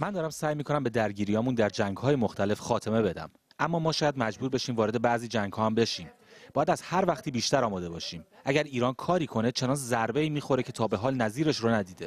من دارم سعی می‌کنم به درگیریامون در جنگ‌های مختلف خاتمه بدم. اما ما شاید مجبور بشیم وارد بعضی جنگ‌ها هم بشیم. باید از هر وقتی بیشتر آماده باشیم. اگر ایران کاری کنه چنان ضربه ای می‌خوره که تا به حال نظیرش رو ندیده.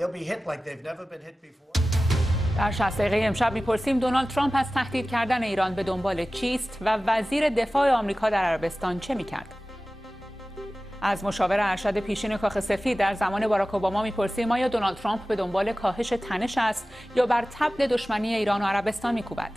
در 60 دقیقه امشب می‌پرسیم دونالد ترامپ از تهدید کردن ایران به دنبال چیست و وزیر دفاع آمریکا در عربستان چه می‌کرد؟ از مشاور ارشد پیشین کاخ سفید در زمان باراک اوباما می‌پرسیم آیا دونالد ترامپ به دنبال کاهش تنش است یا بر تبل دشمنی ایران و عربستان میکوبد؟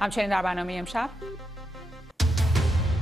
همچنین در برنامه امشب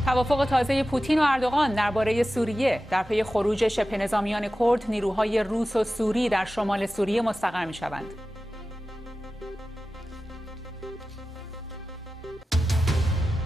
توافق تازه پوتین و اردوغان درباره سوریه در پی خروج شبه نظامیان کرد نیروهای روس و سوری در شمال سوریه مستقر می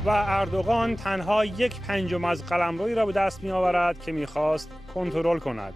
و اردوغان تنها یک پنجم از قلمرویی را به دست می آورد که می‌خواست کنترل کند.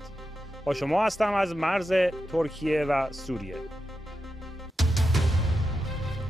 با شما هستم از مرز ترکیه و سوریه.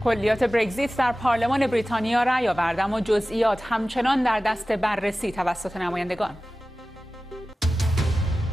کلیات برگزیت در پارلمان بریتانیا رأی آورد اما جزئیات همچنان در دست بررسی توسط نمایندگان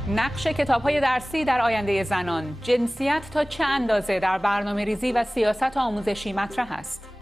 نقش کتاب های درسی در آینده زنان جنسیت تا چه اندازه در برنامه ریزی و سیاست آموزشی مطرح است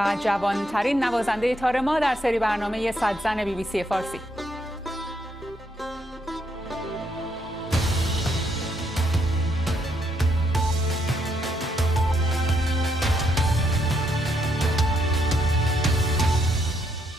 و جوانترین نوازنده تار ما در سری برنامه صد زن بی بی سی فارسی.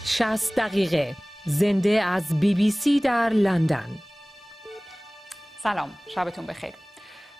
شست دقیقه. زنده از بی بی سی در لندن. سلام شبتون بخیر.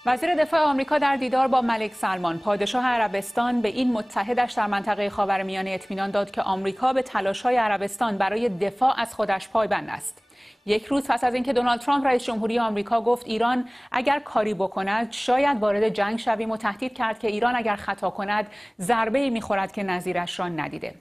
وزیر دفاع آمریکا در دیدار با ملک سلمان پادشاه عربستان به این متحدش در منطقه خاورمیانه اطمینان داد که آمریکا به تلاش‌های عربستان برای دفاع از خودش پایبند است. یک روز پس از اینکه دونالد ترامپ رئیس جمهوری آمریکا گفت ایران اگر کاری بکند شاید وارد جنگ شویم و تهدید کرد که ایران اگر خطا کند ضربه ای می‌خورد که نظیرش را ندیده.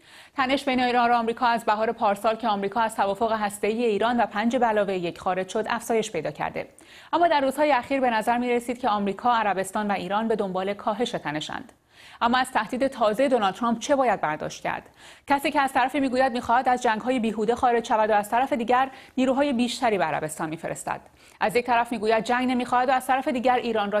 تنش بین ایران و آمریکا از بهار پارسال که آمریکا از توافق هسته‌ای ایران و پنج علاوه یک خارج شد افزایش پیدا کرده. اما در روزهای اخیر به نظر می رسید که آمریکا عربستان و ایران به دنبال کاهش تنشند. اما از تهدید تازه دونالد ترامپ چه باید برداشت کرد؟ کسی که از طرفی می‌گوید می‌خواهد از جنگهای بیهوده خارج شود و از طرف دیگر نیروهای بیشتری به عربستان میفرستد. از یک طرف می‌گوید جنگ نمی‌خواهد و از طرف دیگر ایران را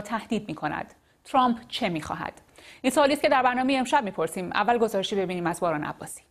تهدید می‌کند. ترامپ چه می‌خواهد؟ این سوالی است که در برنامه امشب می‌پرسیم. اول گزارشی ببینیم از باران عباسی.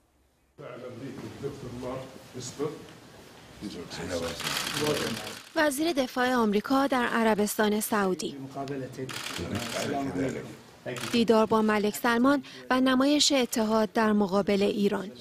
وزیر دفاع آمریکا در عربستان سعودی. دیدار با ملک سلمان و نمایش اتحاد در مقابل ایران.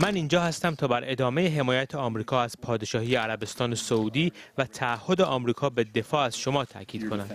من اینجا هستم تا بر ادامه حمایت آمریکا از پادشاهی عربستان سعودی و تعهد آمریکا به دفاع از شما تاکید کنم.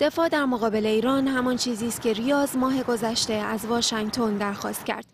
دفاع در مقابل ایران همان چیزی است که ریاض ماه گذشته از واشنگتن درخواست کرد.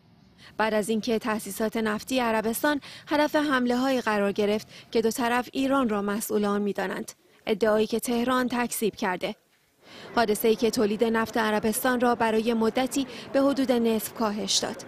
بعد از اینکه تأسیسات نفتی عربستان هدف حمله های قرار گرفت که دو طرف ایران را مسئول آن می‌دانند. ادعایی که تهران تکذیب کرده. حادثه ای که تولید نفت عربستان را برای مدتی به حدود نصف کاهش داد.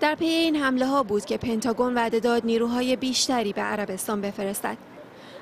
در پی این حمله ها بود که پنتاگون وعده داد نیروهای بیشتری به عربستان بفرستد.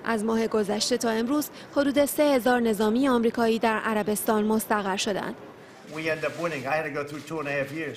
از ماه گذشته تا امروز حدود سه هزار نظامی آمریکایی در عربستان مستقر شدند.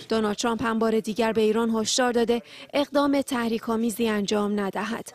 دونالد ترامپ هم بار دیگر به ایران هشدار داده اقدام تحریک‌آمیزی انجام ندهد.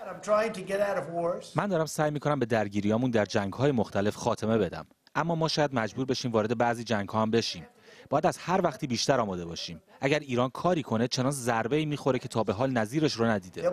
من دارم سعی می‌کنم به درگیریامون در جنگ‌های مختلف خاتمه بدم. اما ما شاید مجبور بشیم وارد بعضی جنگ‌ها هم بشیم. باید از هر وقتی بیشتر آماده باشیم. اگر ایران کاری کنه چنان ضربه ای می‌خوره که تا به حال نظیرش رو ندیده.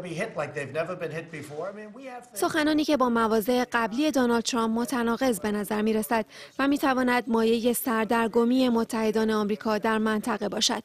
سخنانی که با مواضع قبلی دونالد ترامپ متناقض به نظر می رسد و می تواند مایه سردرگمی متحدان آمریکا در منطقه باشد.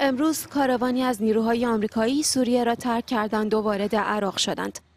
امروز کاروانی از نیروهای آمریکایی سوریه را ترک کردند و وارد عراق شدند.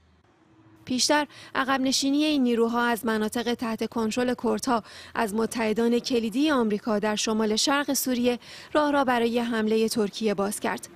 پیشتر عقب نشینی این نیروها از مناطق تحت کنترل کردها از متحدان کلیدی آمریکا در شمال شرق سوریه راه را برای حمله ترکیه باز کرد.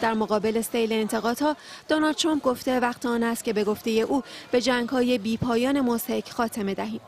در مقابل سیل انتقادها دونالد ترامپ گفته وقت آن است که به گفته او به جنگ های بی پایان مسحک خاتمه دهیم.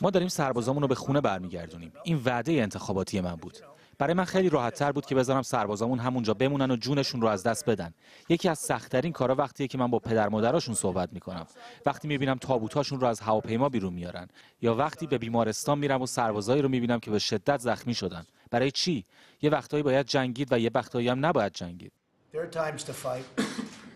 ما داریم سربازامون رو به خونه برمیگردونیم این وعده انتخاباتی من بود برای من خیلی راحت تر بود که بذارم سربازامون همونجا بمونن و جونشون رو از دست بدن. یکی از سختترین کارا وقتیه که من با پدر مادراشون صحبت می‌کنم. وقتی می‌بینم تابوتاشون رو از هواپیما بیرون میارن یا وقتی به بیمارستان میرم و سربازایی رو می‌بینم که به شدت زخمی شدن. برای چی؟ یه وقتایی باید جنگید و یه وقتایی هم نباید جنگید.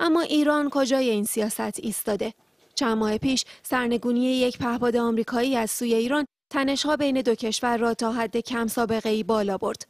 اما ایران کجای این سیاست ایستاده؟ چند ماه پیش سرنگونی یک پهپاد آمریکایی از سوی ایران تنشها بین دو کشور را تا حد کم سابقه ای بالا برد.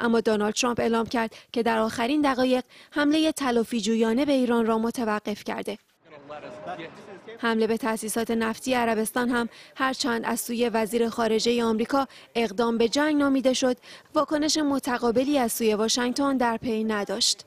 اما دونالد ترامپ اعلام کرد که در آخرین دقایق حمله تلافی جویانه به ایران را متوقف کرده. حمله به تأسیسات نفتی عربستان هم هرچند از سوی وزیر خارجه آمریکا اقدام به جنگ نامیده شد، واکنش متقابلی از سوی واشنگتن در پی نداشت.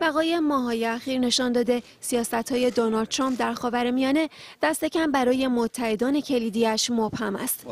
بقای ماهای اخیر نشان داده سیاست های دونالد ترامپ در خاور میانه دست کم برای متحدان کلیدیش مبهم است.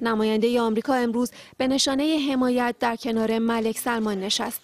نماینده آمریکا امروز به نشانه حمایت در کنار ملک سلمان نشست.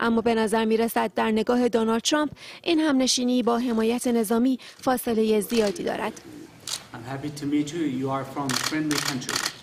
اما به نظر می رسد در نگاه دونالد ترامپ این همنشینی با حمایت نظامی فاصله زیادی دارد.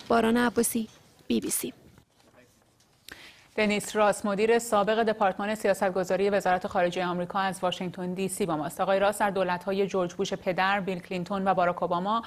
باران عباسی بی بی سی دنیس راس مدیر سابق دپارتمان سیاستگذاری وزارت خارجه آمریکا از واشنگتن دی سی با ماست. آقای راس در دولت‌های جورج بوش پدر بیل کلینتون و باراک اوباما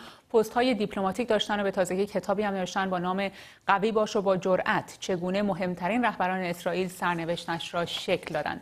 های دیپلماتیک داشتن و به تازگی کتابی هم نوشتن با نام قوی باش و با جرأت چگونه مهمترین رهبران اسرائیل سرنوشتش را شکل دادند.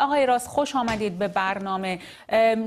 آقای راس خوش آمدید به برنامه.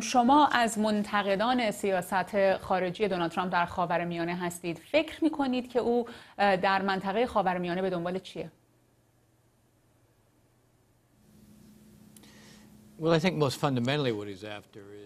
شما از منتقدان سیاست خارجی دونالد ترامپ در خاورمیانه هستید. فکر می کنید که او در منطقه خاورمیانه به دنبال چیه؟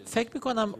فکر می‌کنم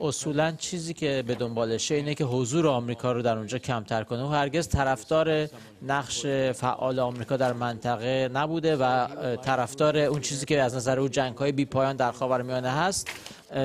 اصولا چیزی که به دنبالشه اینه که حضور آمریکا رو در اونجا کمتر کنه. و هرگز طرفدار نقش فعال آمریکا در منطقه نبوده و طرفدار اون چیزی که از نظر او جنگ های بی پایان در خاورمیانه هست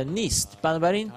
نیست. بنابراین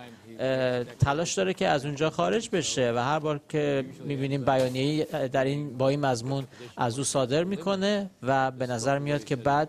تلاش داره که از اونجا خارج بشه و هر بار که می‌بینیم بیانیه‌ای در این با این مضمون از او صادر می‌کنه و به نظر میاد که بعد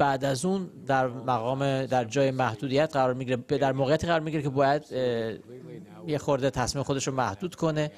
بعد از اون در مقام در جای محدودیت قرار می‌گیره. در موقعیتی قرار می‌گیره که باید یه خورده تصمیم خودش رو محدود کنه.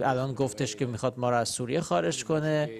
الان گفتش که می‌خواد ما رو از سوریه خارج کنه.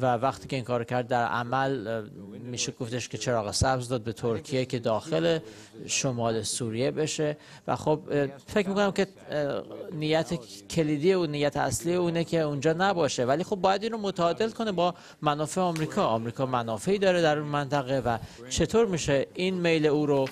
و وقتی که این کار کرد در عمل میشه گفتش که چراغ سبز داد به ترکیه که داخل شمال سوریه بشه. و خب فکر می‌کنم که نیت کلیدی و نیت اصلی اونه که اونجا نباشه. ولی خب باید این رو متعادل کنه با منافع آمریکا. آمریکا منافعی داره در اون منطقه و چطور میشه این میل او رو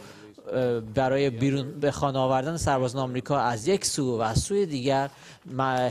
برای بیرون به خانه آوردن سربازان آمریکا از یک سو و از سوی دیگر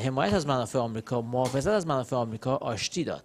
حمایت از منافع آمریکا محافظت از منافع آمریکا آشتی داد.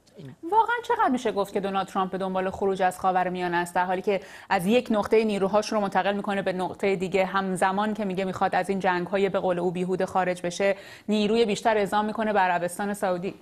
واقعا چقدر میشه گفت که دونالد ترامپ به دنبال خروج از خاورمیانه است؟ در حالی که از یک نقطه نیروهاش رو منتقل می‌کنه به نقطه دیگه. همزمان که میگه می‌خواد از این جنگ های به قول او بیهوده خارج بشه نیروی بیشتر اعزام می‌کنه به عربستان سعودی.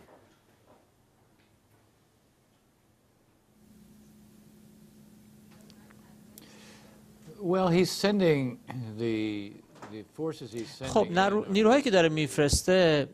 خب نیروهایی که داره میفرسته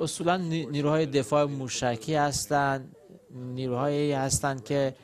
اصولا نیروهای دفاع موشکی هستند نیروهایی هستند که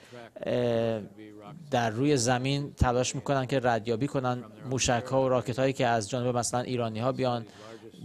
در روی زمین تلاش می‌کنن که ردیابی کنن موشک ها و راکت هایی که از جانب مثلا ایرانی ها بیان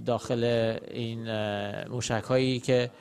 داخل این موشک هایی که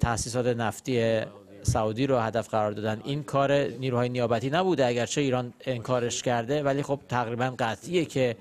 تاسیسات نفتی سعودی رو هدف قرار دادن. این کار نیروهای نیابتی نبوده اگرچه ایران انکارش کرده ولی خب تقریبا قطعیه که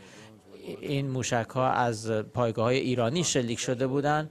این موشک ها از پایگاه های ایرانی شلیک شده بودند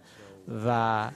و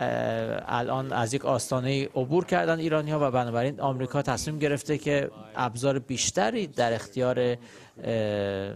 الان از یک آستانه عبور کردن ایرانی ها و بنابراین آمریکا تصمیم گرفته که ابزار بیشتری در اختیار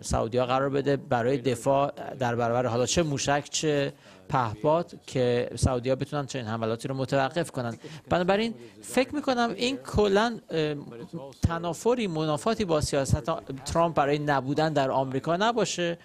سعودی ها قرار بده برای دفاع در برابر حالا چه موشک چه پهپاد که سعودی ها بتونن چنین حملاتی رو متوقف کنن. بنابراین فکر می‌کنم این کلا تنافری منافاتی با سیاست ترامپ برای نبودن در آمریکا نباشه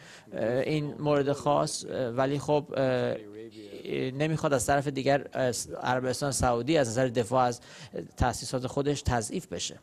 این مورد خاص ولی خب نمی‌خواد از طرف دیگر عربستان سعودی از نظر دفاع از تاسیسات خودش تضعیف بشه.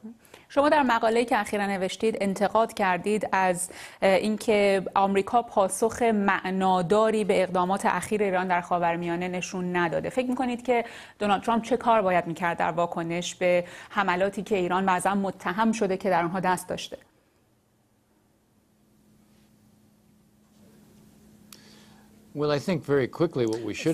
شما در مقاله‌ای که اخیرا نوشتید انتقاد کردید از اینکه آمریکا پاسخ معناداری به اقدامات اخیر ایران در خاورمیانه نشون نداده. فکر می‌کنید که دونالد ترامپ چه کار باید می‌کرد در واکنش به حملاتی که ایران بعضا متهم شده که در آنها دست داشته؟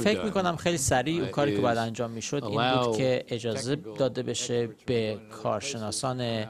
فکر می کنم خیلی سریع اون کاری که باید انجام می‌شد این بود که اجازه داده بشه به کارشناسان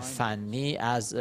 فنی از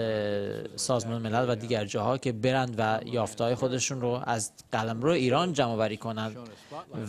سازمان ملل و دیگر جاها که برند و یافتهای خودشون رو از قلمرو ایران جمع آوری کنند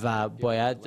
و باید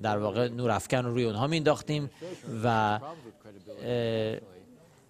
در واقع نورافکن رو روی اونها مینداختیم و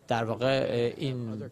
در واقع این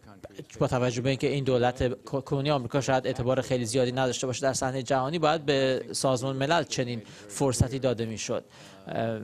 با توجه به اینکه این دولت کنونی آمریکا شاید اعتبار خیلی زیادی نداشته باشه در صحنه جهانی باید به سازمان ملل چنین فرصتی داده می‌شد.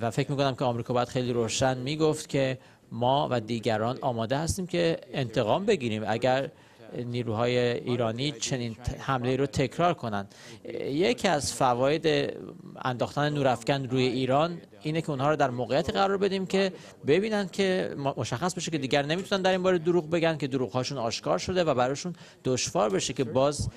و فکر می‌کنم که آمریکا باید خیلی روشن می‌گفت که ما و دیگران آماده هستیم که انتقام بگیریم. اگر نیروهای ایرانی چنین حمله رو تکرار کنند. یکی از فواید انداختن نورافکن روی ایران اینه که اونها رو در موقعیت قرار بدیم که ببینن که مشخص بشه که دیگر نمی‌تونن در این باره دروغ بگن که دروغ هاشون آشکار شده و براشون دشوار بشه که باز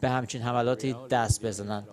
به همچین حملاتی دست بزنن.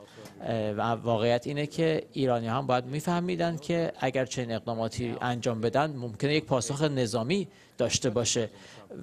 و واقعیت اینه که ایرانی هم باید میفهمیدن که اگر چنین اقداماتی انجام بدن ممکنه یک پاسخ نظامی داشته باشه.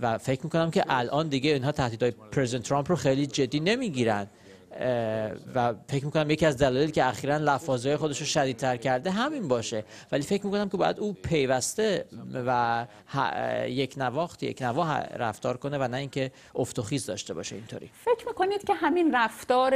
و فکر می‌کنم که الان دیگه اینها تهدیدهای پرزیدنت ترامپ رو خیلی جدی نمی‌گیرن. و فکر می‌کنم یکی از دلایلی که اخیرا لفاظهای خودش رو شدیدتر کرده همین باشه. ولی فکر می‌کنم که باید او پیوسته و یک نواخت یک نوا رفتار کنه و نه اینکه افتخیز داشته باشه اینطوری. فکر می‌کنید که همین رفتار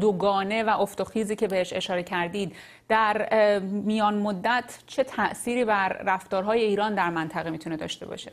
دوگانه و افتخیزی که بهش اشاره کردید در میان مدت چه تأثیری بر رفتارهای ایران در منطقه می‌تونه داشته باشه؟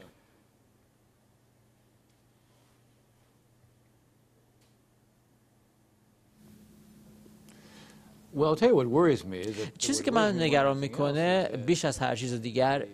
چیزی که من نگران می‌کنه بیش از هر چیز دیگر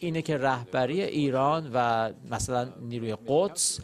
اینه که رهبری ایران و مثلا نیروی قدس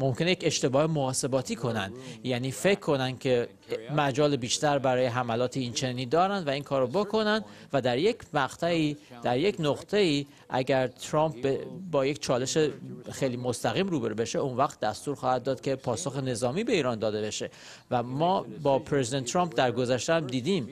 ممکنه یک اشتباه محاسباتی کنند یعنی فکر کنند که مجال بیشتر برای حملات این چنینی دارند و این کارو بکنند و در یک مقطعی در یک نقطه‌ای اگر ترامپ با یک چالش خیلی مستقیم روبرو بشه اون وقت دستور خواهد داد که پاسخ نظامی به ایران داده بشه. و ما با پرزیدنت ترامپ در گذشته هم دیدیم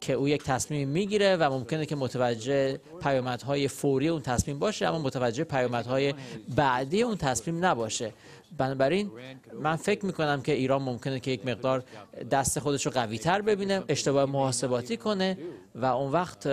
که او یک تصمیم می‌گیره و ممکنه که متوجه پیامدهای فوری اون تصمیم باشه اما متوجه پیامدهای بعدی اون تصمیم نباشه. بنابراین من فکر می‌کنم که ایران ممکنه که یک مقدار دست خودش رو قوی تر ببینه اشتباه محاسباتی کنه و اون وقت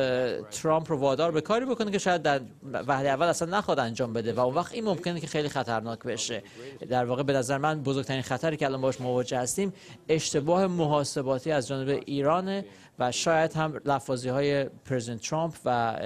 ترامپ رو وادار به کاری بکنه که شاید در وهله اول اصلا نخواد انجام بده و اون وقت این ممکنه که خیلی خطرناک بشه. در واقع به نظر من بزرگترین خطری که الان باش مواجه هستیم اشتباه محاسباتی از جانب ایرانه و شاید هم لفاظی های پرزیدنت ترامپ و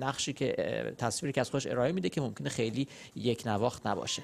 نقشی که تصویری که از خودش ارائه میده که ممکنه خیلی یک نواخت نباشه.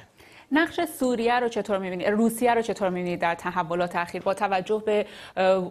نقش سوریه رو چطور می‌بینید روسیه رو چطور می‌بینید در تحولات اخیر؟ با توجه به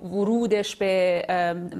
ورودش به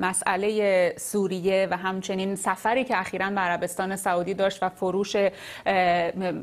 مسئله سوریه و همچنین سفری که اخیرا به عربستان سعودی داشت و فروش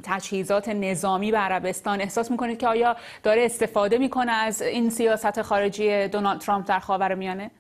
تجهیزات نظامی به عربستان احساس می‌کنید که آیا داره استفاده می‌کنه از این سیاست خارجی دونالد ترامپ در خاورمیانه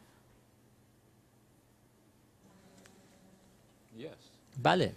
بله.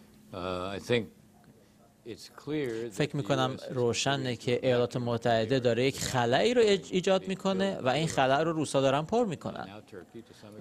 فکر می کنم روشنه که ایالات متحده داره یک خلایی رو ایجاد می‌کنه و این خلا رو روسا دارن پر می‌کنن.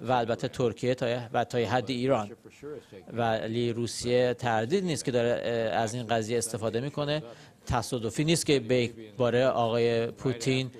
و البته ترکیه تا و تا حد ایران. ولی روسیه تردید نیست که داره از این قضیه استفاده می‌کنه. تصادفی نیست که به باره آقای پوتین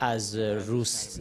از روس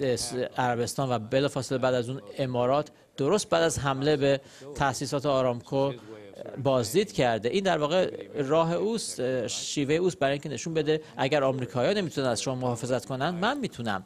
عربستان و بلافاصله بعد از اون امارات درست بعد از حمله به تاسیسات آرامکو بازدید کرده. این در واقع راه اوست شیوه اوست برای اینکه نشون بده اگر آمریکایی‌ها نمی‌تونن از شما محافظت کنن من می‌تونم.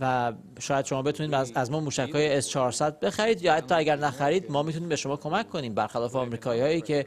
و شاید شما بتونید از, ما موشک‌های اس 400 بخرید یا حتی اگر نخرید ما می‌تونیم به شما کمک کنیم. برخلاف آمریکایی‌هایی که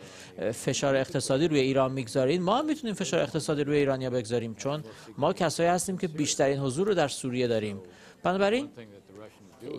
فشار اقتصادی روی ایران می‌گذارین ما هم می‌تونیم فشار اقتصادی روی ایرانیا بگذاریم. چون ما کسایی هستیم که بیشترین حضور رو در سوریه داریم. بنابراین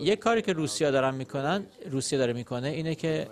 یک کاری که روسیه دارن می‌کنن روسیه داره می‌کنه اینه که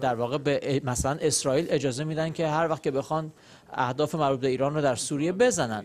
در واقع به مثلا اسرائیل اجازه میدن که هر وقت که بخوان اهداف مربوط به ایران رو در سوریه بزنن.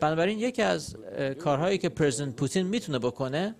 بنابراین یکی از کارهایی که پرزیدنت پوتین می‌تونه بکنه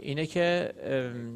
اینه که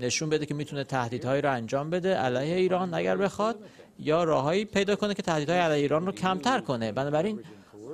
نشون بده که می‌تونه تهدیدهایی رو انجام بده علیه ایران اگر بخواد یا راههایی پیدا کنه که تهدیدهای علیه ایران رو کمتر کنه. بنابراین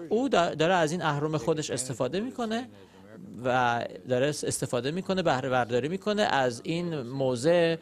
او داره از این اهرم خودش استفاده می‌کنه. و داره استفاده می‌کنه بهره برداری می‌کنه از این موضع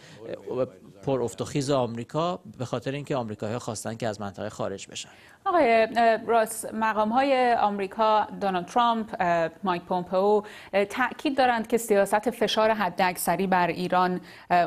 پر افت و خیز آمریکا به خاطر اینکه آمریکایی‌ها خواستن که از منطقه خارج بشن. آقای راس مقام های آمریکا دونالد ترامپ مایک پومپئو تاکید دارند که سیاست فشار حداکثری بر ایران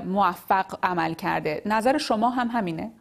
موفق عمل کرده. نظر شما هم همینه؟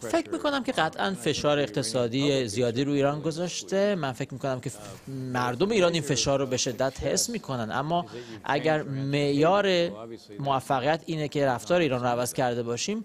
فکر می‌کنم که قطعا فشار اقتصادی زیادی رو ایران گذاشته. من فکر می‌کنم که مردم ایران این فشار رو به شدت حس می‌کنن. اما اگر معیار موفقیت اینه که رفتار ایران رو عوض کرده باشیم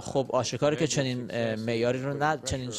خب آشکاره که چنین معیاری رو نه چنین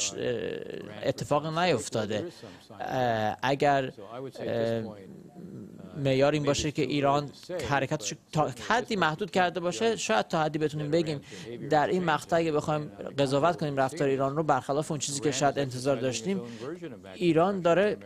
اتفاق نیفتاده. اگر معیار این باشه که ایران حرکتش تا حدی محدود کرده باشه شاید تا حدی بتونیم بگیم در این مقطع اگه بخوایم قضاوت کنیم رفتار ایران رو برخلاف اون چیزی که شاید انتظار داشتیم ایران داره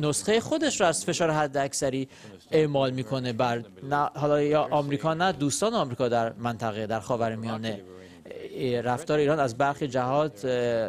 نسخه خودش رو از فشار حد اکثری اعمال می‌کنه بر نه حالا یا آمریکا نه دوستان آمریکا در منطقه در خاورمیانه رفتار ایران از برخی جهات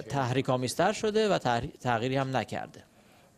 تحریک آمیزتر شده و تغییری هم نکرده.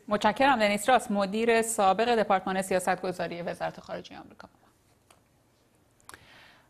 متشکرم. دنیس راست مدیر سابق دپارتمان سیاستگذاری وزارت خارجه آمریکا.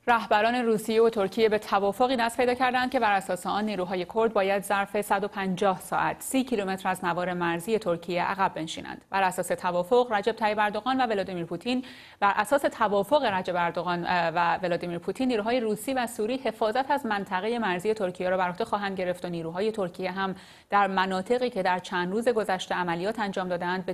رهبران روسیه و ترکیه به توافقی دست پیدا کردند که بر اساس آن نیروهای کرد باید ظرف 150 ساعت 30 کیلومتر از نوار مرزی ترکیه عقب بنشینند. بر اساس توافق رجب طیب اردوغان و ولادیمیر پوتین بر اساس توافق رجب اردوغان و ولادیمیر پوتین نیروهای روسی و سوری حفاظت از منطقه مرزی ترکیه را بر عهده خواهند گرفت و نیروهای ترکیه هم در مناطقی که در چند روز گذشته عملیات انجام دادند به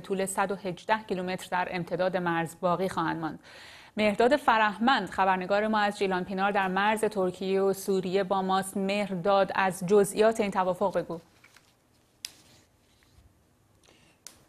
طول 118 کیلومتر در امتداد مرز باقی خواهند ماند. مهرداد فرهمند خبرنگار ما از جیلان پینار در مرز ترکیه و سوریه با ماست. مهرداد از جزئیات این توافق بگو.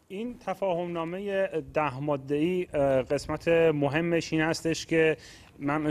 این تفاهم نامه ده ماده قسمت مهمش این هستش که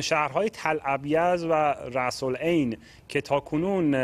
شهرهای تل ابیز و رسول عین که تاکنون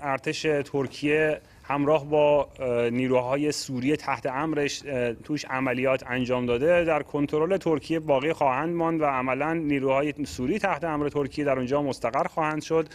ارتش ترکیه همراه با نیروهای سوریه تحت امرش توش عملیات انجام داده. در کنترل ترکیه باقی خواهند ماند و عملا نیروهای سوری تحت امر ترکیه در اونجا مستقر خواهند شد.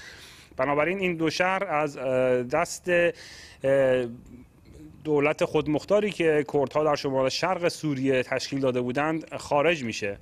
بنابراین این دو شهر از دست دولت خودمختاری که کردها در شمال شرق سوریه تشکیل داده بودند خارج میشه.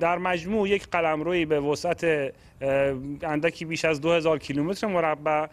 در مجموع یک قلمروی به وسعت اندکی بیش از 2000 کیلومتر مربع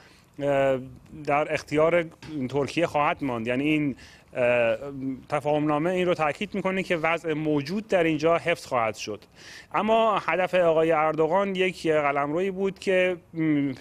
در اختیار ترکیه خواهد ماند. یعنی این تفاهم نامه این رو تاکید می‌کنه که وضع موجود در اینجا حفظ خواهد شد. اما هدف آقای اردوغان یک قلمرویی بود که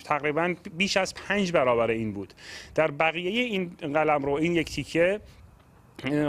تقریبا بیش از پنج برابر این بود. در بقیه این قلمرو این یک تیکه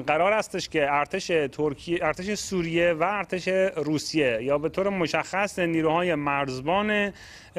قرار استش که ارتش ترکیه ارتش سوریه و ارتش روسیه یا به طور مشخص نیروهای مرزبان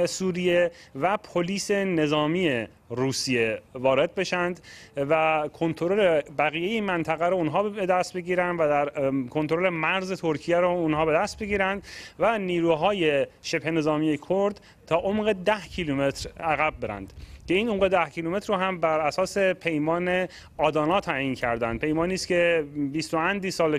سوریه و پلیس نظامی روسیه وارد بشند و کنترل بقیه این منطقه رو اونها به دست بگیرن و در کنترل مرز ترکیه رو اونها به دست بگیرن و نیروهای شبه نظامی کرد تا عمق ده کیلومتر عقب برند. که این عمق ده کیلومتر رو هم بر اساس پیمان آدانا تعیین کردند پیمانی است که 20 اندی سال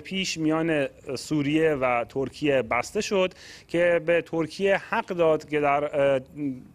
پیش میان سوریه و ترکیه بسته شد که به ترکیه حق داد که در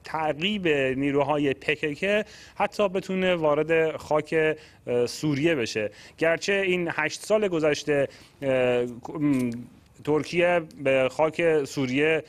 تعقیب نیروهای پکک حتی بتونه وارد خاک سوریه بشه. گرچه این هشت سال گذشته ترکیه به خاک سوریه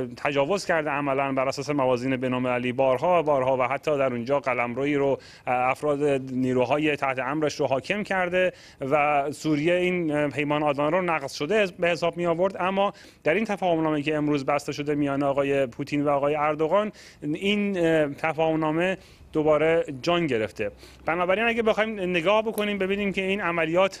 تجاوز کرده عملا بر اساس موازین بین‌المللی بارها بارها و حتی در اونجا قلمرویی رو افراد نیروهای تحت امرش رو حاکم کرده و سوریه این پیمان آدان رو نقض شده به حساب می آورد اما در این تفاهم که امروز بسته شده میان آقای پوتین و آقای اردوغان این تفاهم دوباره جان گرفته. بنابراین اگه بخوایم نگاه بکنیم ببینیم که این عملیات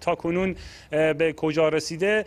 تا کنون به کجا رسیده.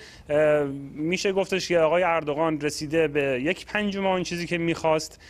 میشه گفتش که آقای اردوغان رسیده به یک پنجم آن چیزی که می‌خواست.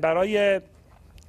برای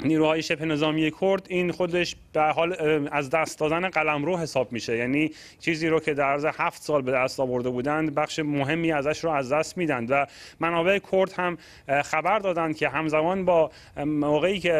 نیروهای شبه نظامی کرد این خودش به حال از دست دادن قلمرو حساب میشه. یعنی چیزی رو که در عرض هفت سال به دست آورده بودند بخش مهمی ازش رو از دست میدن و منابع کرد هم خبر دادند که همزمان با موقعی که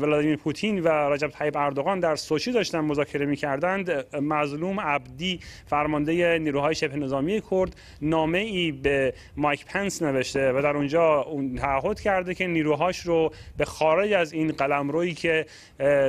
ولادیمیر پوتین و رجب طیب اردوغان در سوچی داشتن مذاکره می‌کردند مظلوم عبدی فرمانده نیروهای شبه نظامی کرد نامه ای به مایک پنس نوشته و در اونجا اون تعهد کرده که نیروهاش رو به خارج از این قلمرویی که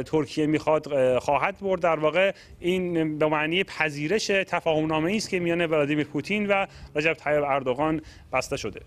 ترکیه می‌خواد خواهد برد در واقع این به معنی پذیرش تفاهم است که میان ولادیمیر پوتین و رجب طیب اردوغان بسته شده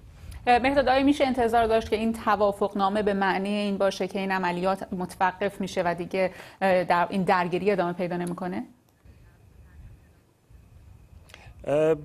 مهداد آیا میشه انتظار داشت که این توافق نامه به معنی این باشه که این عملیات متوقف میشه و دیگه در این درگیری ادامه پیدا نمی‌کنه؟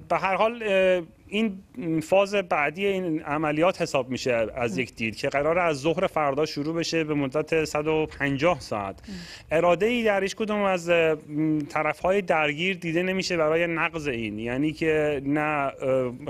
به هر حال این فاز بعدی این عملیات حساب میشه از یک دید که قرار از ظهر فردا شروع بشه به مدت 150 ساعت. اراده ای در هیچ کدوم از طرف های درگیر دیده نمیشه برای نقض این. یعنی که نه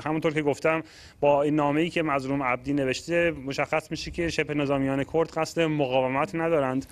همونطور که گفتم با این نامه ای که مظلوم عبدی نوشته مشخص میشه که شبه نظامیان کرد قصد مقاومت ندارند.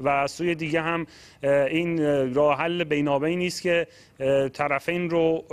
و سوی دیگه هم این راه حل بینابین نیست که طرفین رو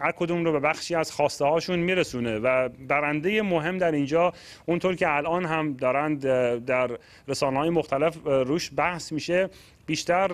هر کدوم رو به بخشی از خواسته هاشون میرسونه و برنده مهم در اینجا اونطور که الان هم دارند در رسانه های مختلف روش بحث میشه. بیشتر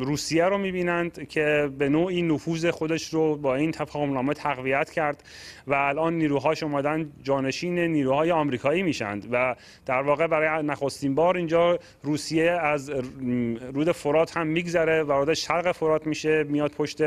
روسیه رو می‌بینند که به نوعی نفوذ خودش رو با این تفاهم نامه تقویت کرد و الان نیروهاش اومدن جانشین نیروهای آمریکایی میشند و در واقع برای نخستین بار اینجا روسیه از رود فرات هم میگذره وارد شرق فرات میشه میاد پشت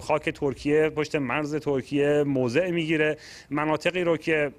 خاک ترکیه پشت مرز ترکیه موضع می‌گیره. مناطقی رو که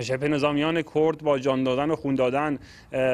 شبه نظامیان کرد با جان دادن و خون دادن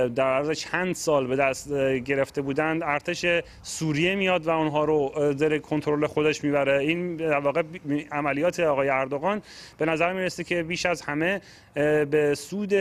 در عرض چند سال به دست گرفته بودند. ارتش سوریه میاد و اونها رو در کنترل خودش می‌بره. این در واقع عملیات آقای اردوغان به نظر می‌رسه که بیش از همه به سود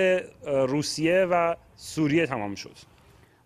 روسیه و سوریه تمام شد.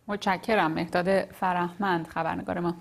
متشکرم. مهداد فرهمند خبرنگار ما.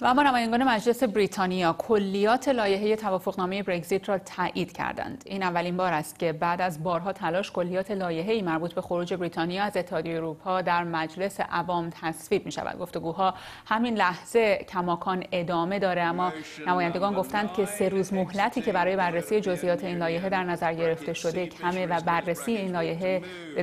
و اما نمایندگان مجلس بریتانیا کلیات لایحه توافقنامه برگزیت را تایید کردند. این اولین بار است که بعد از بارها تلاش کلیات لایحه مربوط به خروج بریتانیا از اتحادیه اروپا در مجلس عوام تصویب می شود گفتگوها همین لحظه کماکان ادامه داره اما نمایندگان گفتند که سه روز مهلتی که برای بررسی جزئیات این لایحه در نظر گرفته شده کمه و بررسی این لایحه به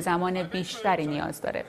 زمان بیشتری نیاز داره.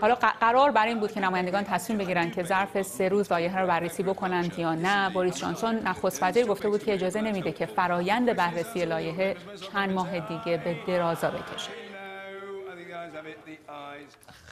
حالا قرار بر این بود که نمایندگان تصمیم بگیرند که ظرف سه روز لایحه رو بررسی بکنند یا نه. بوریس جانسون نخست وزیر گفته بود که اجازه نمیده که فرایند بررسی لایحه چند ماه دیگه به درازا بکشه.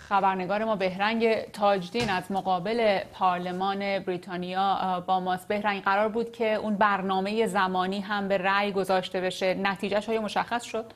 خبرنگار ما بهرنگ تاجدین از مقابل پارلمان بریتانیا با ماست. بهرنگ قرار بود که اون برنامه زمانی هم به رأی گذاشته بشه. نتیجهش های مشخص شد؟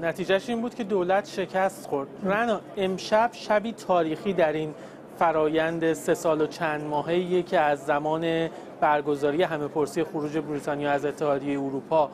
نتیجهش این بود که دولت شکست خورد. رنا امشب شبی تاریخی در این فرایند سه سال و چند ماهه که از زمان برگزاری همه پرسی خروج بریتانیا از اتحادیه اروپا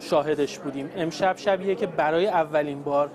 شاهدش بودیم. امشب شبیه که برای اولین بار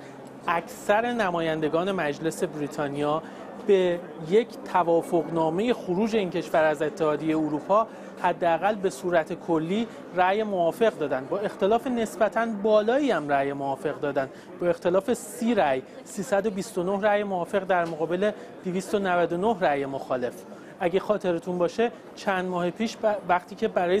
اکثر نمایندگان مجلس بریتانیا به یک توافقنامه خروج این کشور از اتحادیه اروپا حداقل به صورت کلی رأی موافق دادن. با اختلاف نسبتا بالایی هم رأی موافق دادن. با اختلاف 30 رأی 329 رأی موافق در مقابل 299 رأی مخالف. اگه خاطرتون باشه چند ماه پیش وقتی که برای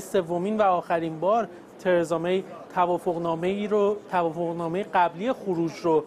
سومین و آخرین بار ترزا می توافقنامه ای رو توافقنامه قبلی خروج رو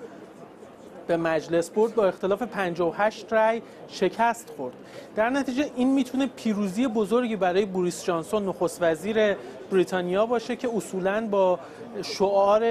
به مجلس برد با اختلاف 58 رای شکست خورد. در نتیجه این می‌تونه پیروزی بزرگی برای بوریس جانسون نخست وزیر بریتانیا باشه که اصولا با شعار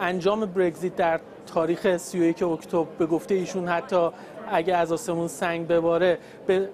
انجام برگزیت در تاریخ 31 اکتبر به گفته ایشون حتی اگه از آسمون سنگ بباره به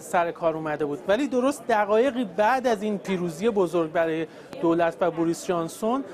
سر کار اومده بود. ولی درست دقایقی بعد از این پیروزی بزرگ برای دولت و بوریس جانسون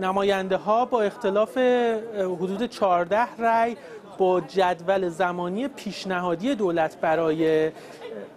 نماینده ها با اختلاف حدود 14 رای با جدول زمانی پیشنهادی دولت برای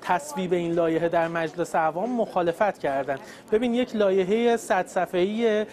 تصویب این لایحه در مجلس عوام مخالفت کردند. ببین یک لایحه 100 صفحه‌ای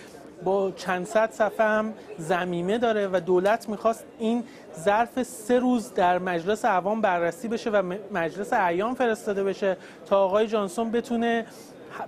با چند صد صفحه هم زمیمه داره و دولت می‌خواست این ظرف سه روز در مجلس عوام بررسی بشه و مجلس ایام فرستاده بشه تا آقای جانسون بتونه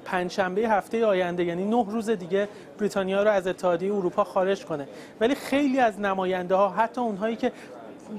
پنجشنبه هفته آینده یعنی نه روز دیگه بریتانیا رو از اتحادیه اروپا خارج کنه. ولی خیلی از نماینده ها حتی اونهایی که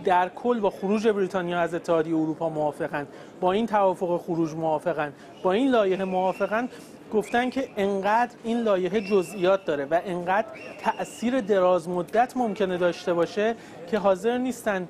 در کل با خروج بریتانیا از اتحادیه اروپا موافقند با این توافق خروج موافقند با این لایحه موافقند گفتن که انقدر این لایحه جزئیات داره و انقدر تاثیر دراز مدت ممکنه داشته باشه که حاضر نیستن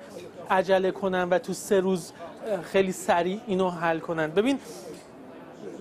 عجله کنن و تو سه روز خیلی سریع اینو حل کنن. ببین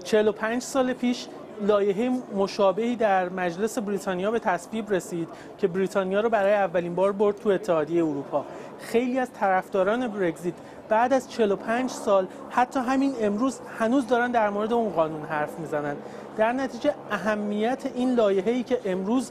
45 سال پیش لایحه مشابهی در مجلس بریتانیا به تصویب رسید که بریتانیا رو برای اولین بار برد تو اتحادیه اروپا. خیلی از طرفداران برگزیت بعد از 45 سال حتی همین امروز هنوز دارن در مورد اون قانون حرف می‌زنن. در نتیجه اهمیت این لایحه‌ای که امروز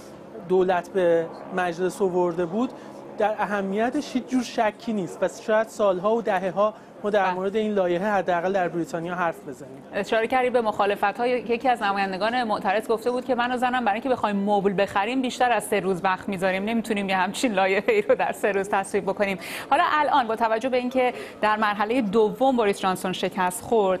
دولت به مجلس آورده بود در اهمیتش هیچ جور شکی نیست. پس شاید سالها و دهه ها ما در بله. مورد این لایحه حداقل در بریتانیا حرف بزنیم. اشاره کردی به مخالفت های یکی از نمایندگان معترض گفته بود که من و زنم برای اینکه بخوایم مبل بخریم بیشتر از سه روز وقت می‌ذاریم. نمی‌تونیم یه همچین لایحه ای رو در سه روز تصویب بکنیم. حالا الان با توجه به اینکه در مرحله دوم بوریس جانسون شکست خورد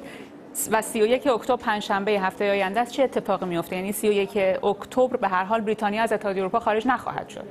و 31 اکتبر پنجشنبه هفته آینده است چه اتفاقی میفته یعنی 31 اکتبر به هر حال بریتانیا از اتحادیه اروپا خارج نخواهد شد.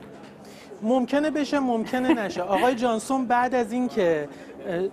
ممکنه بشه ممکنه نشه. آقای جانسون بعد از اینکه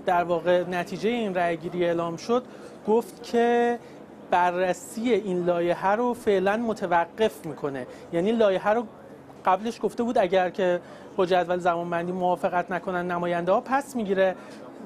در واقع نتیجه این رأیگیری اعلام شد گفت که بررسی این لایحه رو فعلا متوقف می‌کنه. یعنی لایحه رو قبلش گفته بود اگر که با جدول زمانبندی موافقت نکنن نماینده ها پس می‌گیره.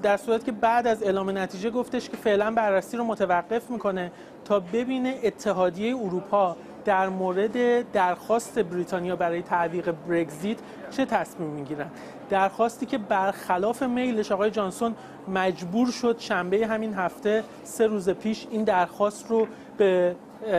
در صورت که بعد از اعلام نتیجه گفتش که فعلا بررسی رو متوقف می‌کنه تا ببینه اتحادیه اروپا در مورد درخواست بریتانیا برای تعویق برگزیت چه تصمیم می‌گیرن. درخواستی که برخلاف میلش آقای جانسون مجبور شد شنبه همین هفته سه روز پیش این درخواست رو به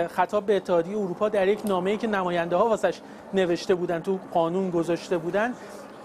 خطاب به اتحادیه اروپا در یک نامه‌ای که نماینده ها واسش نوشته بودن تو قانون گذاشته بودن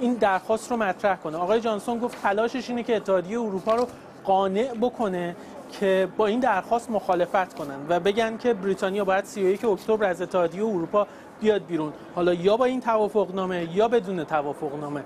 این درخواست رو مطرح کنه. آقای جانسون گفت تلاشش اینه که اتحادیه اروپا رو قانع بکنه که با این درخواست مخالفت کنن و بگن که بریتانیا باید 31 اکتبر از اتحادیه اروپا بیاد بیرون. حالا یا با این توافق نامه یا بدون توافق نامه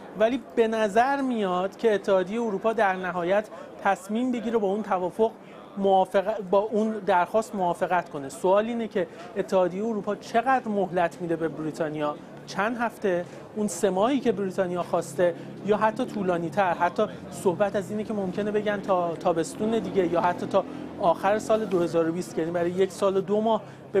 ولی به نظر میاد که اتحادیه اروپا در نهایت تصمیم بگیره با اون توافق موافق با اون درخواست موافقت کنه. سوال اینه که اتحادیه اروپا چقدر مهلت میده به بریتانیا؟ چند هفته؟ اون سه ماهی که بریتانیا خواسته؟ یا حتی طولانی تر حتی صحبت از اینه که ممکنه بگن تا تابستون دیگه یا حتی تا آخر سال 2020 یعنی برای یک سال و دو ماه به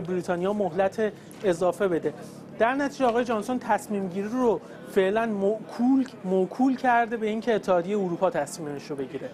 بریتانیا مهلت اضافه بده. در نتیجه آقای جانسون تصمیم گیری رو فعلا موکول موکول کرده به اینکه اتحادیه اروپا تصمیمش رو بگیره.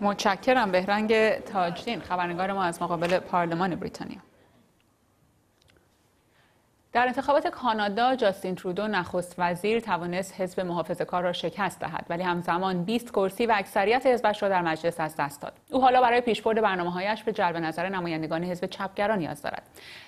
متشکرم. بهرنگ تاجدین خبرنگار ما از مقابل پارلمان بریتانیا. در انتخابات کانادا جاستین ترودو نخست وزیر توانست حزب محافظه کار را شکست دهد ولی همزمان 20 کرسی و اکثریت حزبش را در مجلس از دست داد. او حالا برای پیشبرد برنامه‌هایش به جلب نظر نمایندگان حزب چپگرا نیاز دارد.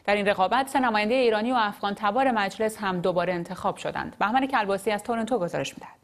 در این رقابت سه نماینده ایرانی و افغان تبار مجلس هم دوباره انتخاب شدند. بهمن کلباسی از تورنتو گزارش می‌دهد.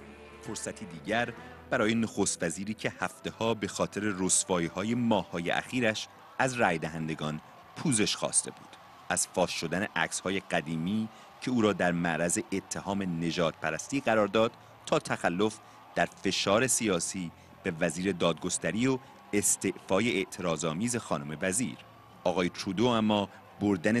فرصتی دیگر برای نخست وزیری که هفته ها به خاطر رسوایی های ماه های اخیرش از رای دهندگان پوزش خواسته بود از فاش شدن عکس های قدیمی که او را در معرض اتهام نجات پرستی قرار داد تا تخلف در فشار سیاسی به وزیر دادگستری و استعفای اعتراضآمیز خانم وزیر آقای ترودو اما بردن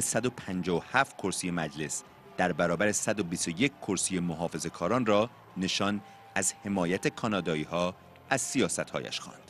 157 کرسی مجلس در برابر 121 کرسی محافظ کاران را نشان از حمایت کانادایی ها از سیاست هایش خواند.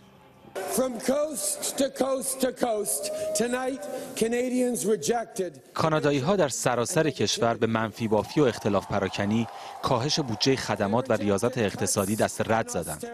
کانادایی ها در سراسر کشور به منفی بافی و اختلاف پراکنی کاهش بودجه خدمات و ریاضت اقتصادی دست رد زدند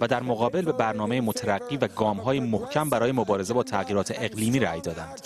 و در مقابل به برنامه مترقی و گام های محکم برای مبارزه با تغییرات اقلیمی رأی دادند.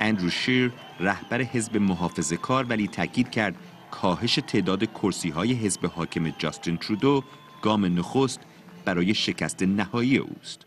اندرو شیر رهبر حزب محافظه کار ولی تاکید کرد کاهش تعداد کرسی های حزب حاکم جاستین ترودو گام نخست برای شکست نهایی اوست.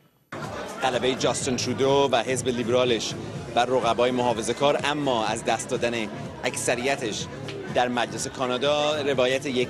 غلبه جاستین ترودو و حزب لیبرالش بر رقبای محافظه کار اما از دست دادن اکثریتش در مجلس کانادا روایت یک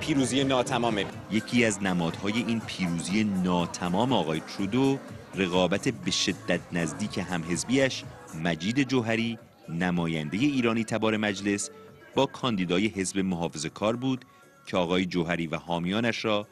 پیروزی ناتمامه. یکی از نمادهای این پیروزی ناتمام آقای ترودو رقابت به شدت نزدیک همحزبیش مجید جوهری نماینده ایرانی تبار مجلس با کاندیدای حزب محافظه کار بود که آقای جوهری و حامیانش را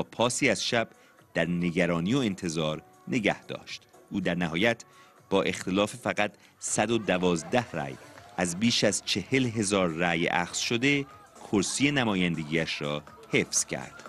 پاسی از شب در نگرانی و انتظار نگه داشت. او در نهایت با اختلاف فقط 112 رأی از بیش از چهل هزار رأی اخذ شده کرسی نمایندگیش را حفظ کرد.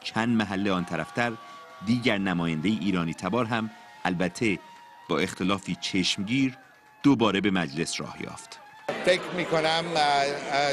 چند محله آن طرفتر دیگر نماینده ایرانی تبار هم البته با اختلافی چشمگیر دوباره به مجلس راه یافت. فکر می کنم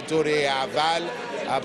دوره اول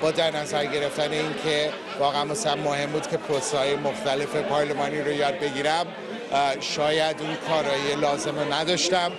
با در نظر گرفتن اینکه واقعا مثلا مهم بود که های مختلف پارلمانی رو یاد بگیرم شاید اون کارایی لازم رو نداشتم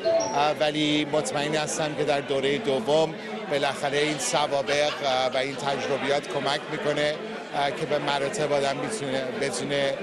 ولی مطمئن هستم که در دوره دوم بالاخره این سوابق و این تجربیات کمک می‌کنه که به مراتب آدم بتونه بتونه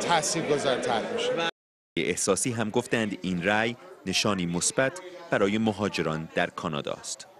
تاثیرگذارتر بشه احساسی هم گفتند این رأی نشانی مثبت برای مهاجران در کانادا است.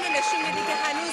اینو نشون میده که هنوز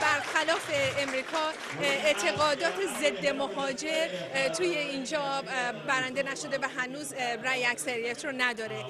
برخلاف امریکا اعتقادات ضد مهاجر توی اینجا برنده نشده و هنوز رأی اکثریت رو نداره.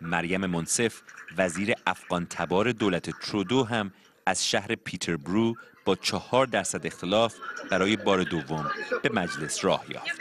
مریم منصف وزیر افغان تبار دولت ترودو هم از شهر پیتربرو با چهار درصد اختلاف برای بار دوم به مجلس راه یافت.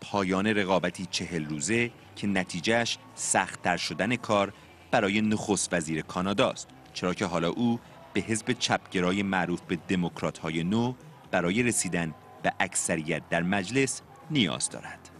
پایان رقابتی چهل روزه که نتیجهش سختتر شدن کار برای نخست وزیر کانادا است چرا که حالا او به حزب چپگرای معروف به دموکرات های نو برای رسیدن به اکثریت در مجلس نیاز دارد.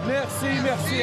مرسی مرسی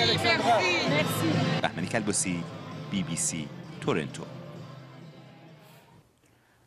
بهمنی کلباسی بی بی سی تورنتو.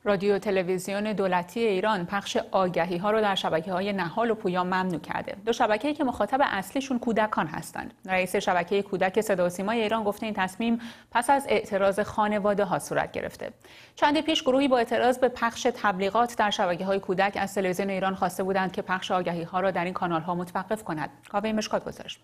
رادیو تلویزیون دولتی ایران پخش آگهی ها را در شبکه های نهال و پویا ممنوع کرده. دو شبکه‌ای که مخاطب اصلیشون کودکان هستند. رئیس شبکه کودک صدا و سیمای ایران گفته این تصمیم پس از اعتراض خانواده ها صورت گرفته. چندی پیش گروهی با اعتراض به پخش تبلیغات در شبکه های کودک از تلویزیون ایران خواسته بودند که پخش آگهی ها را در این کانال ها متوقف کند. کاوه مشکات گزارش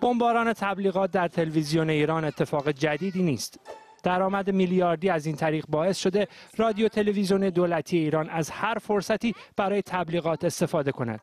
بمباران تبلیغات در تلویزیون ایران اتفاق جدیدی نیست. درآمد میلیاردی از این طریق باعث شده رادیو تلویزیون دولتی ایران از هر فرصتی برای تبلیغات استفاده کند.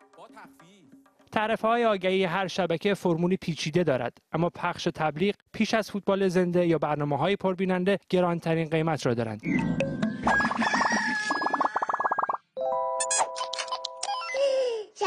تعرفه های آگهی هر شبکه فرمولی پیچیده دارد اما پخش تبلیغ پیش از فوتبال زنده یا برنامه های پربیننده گرانترین قیمت را دارند.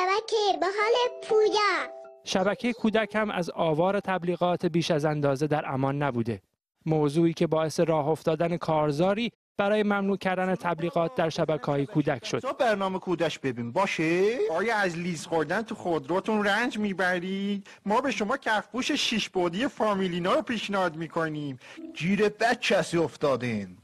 شبکه با حال پویا. شبکه کودک هم از آوار تبلیغات بیش از اندازه در امان نبوده. موضوعی که باعث راه افتادن کارزاری برای ممنوع کردن تبلیغات در شبکه های کودک شد. تو برنامه کودش ببین. باشه؟ آیا از لیز خوردن تو خودروتون رنج می‌برید. ما به شما کفپوش شیش بودی فامیلینا رو پیشنهاد می‌کنیم. گیر بچسی افتادین.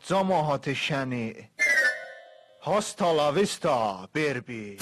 زماهات شنه. هاستالاویستا بربی.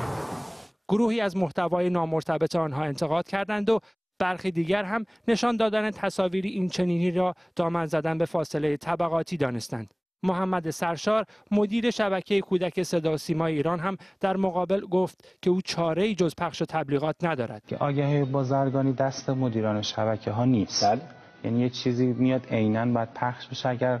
گروهی از محتوای نامرتبط آنها انتقاد کردند و برخی دیگر هم نشان دادن تصاویری این چنینی را دامن زدن به فاصله طبقاتی دانستند. محمد سرشار مدیر شبکه کودک صدا سیما ایران هم در مقابل گفت که او چاره ای جز پخش تبلیغات ندارد که آگهی بازرگانی دست مدیران شبکه ها نیست بله. یعنی یه چیزی میاد عینا باید پخش بشه اگر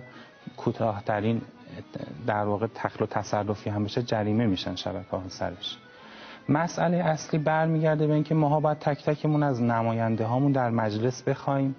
کوتاهترین در واقع تخل و تصرفی هم بشه جریمه میشن شبکه ها سرش مسئله اصلی برمیگرده به اینکه ماها باید تک تکمون از نماینده هامون در مجلس بخوایم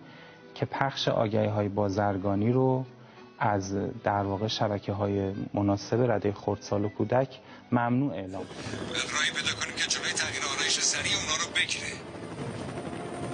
که پخش آگهی های بازرگانی رو از در واقع شبکه های مناسب رده خردسال و کودک ممنوع اعلام رای پیدا کنیم که جلوی تغییر آرایش سریع اونا رو بگیره.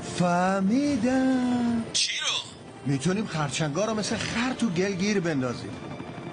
فهمیدم. چی رو؟ می‌تونیم خرچنگا رو مثل خر تو گلگیر بندازیم.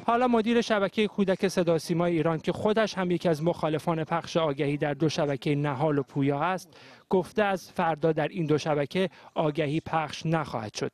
حالا مدیر شبکه کودک صدا سیما ایران که خودش هم یکی از مخالفان پخش آگهی در دو شبکه نهال و پویا است گفته از فردا در این دو شبکه آگهی پخش نخواهد شد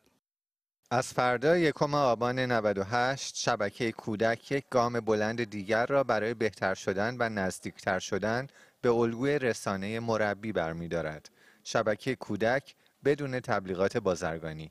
از فردا یکم آبان 98 شبکه کودک یک گام بلند دیگر را برای بهتر شدن و نزدیکتر شدن به الگوی رسانه مربی برمیدارد. شبکه کودک بدون تبلیغات بازرگانی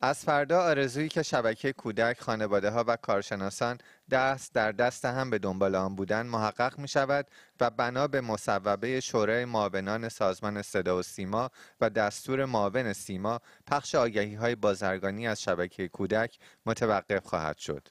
از فردا آرزویی که شبکه کودک خانواده ها و کارشناسان دست در دست هم به دنبال آن بودن محقق می شود و بنا به مصوبه شورای معاونان سازمان صدا و سیما و دستور معاون سیما پخش آگهی های بازرگانی از شبکه کودک متوقف خواهد شد.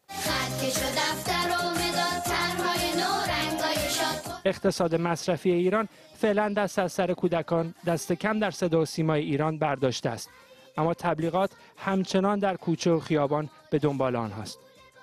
اقتصاد مصرفی ایران فعلا دست از سر کودکان دست کم در صدا و سیمای ایران برداشته است. اما تبلیغات همچنان در کوچه و خیابان به دنبال آنهاست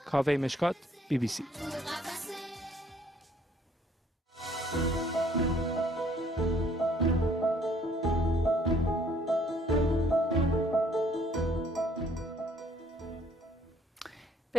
کاوه مشکات بی بی سی.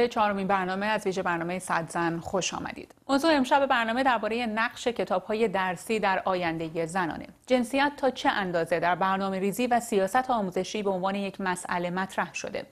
به چهارمین برنامه از ویژه برنامه صد زن خوش آمدید. موضوع امشب برنامه درباره نقش کتاب‌های درسی در آینده زنانه. جنسیت تا چه اندازه در برنامه ریزی و سیاست آموزشی به عنوان یک مسئله مطرح شده.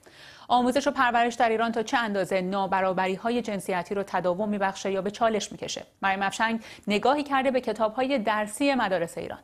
آموزش و پرورش در ایران تا چه اندازه نابرابری های جنسیتی رو تداوم میبخشه یا به چالش می‌کشه مریم افشنگ نگاهی کرده به کتاب های درسی مدارس ایران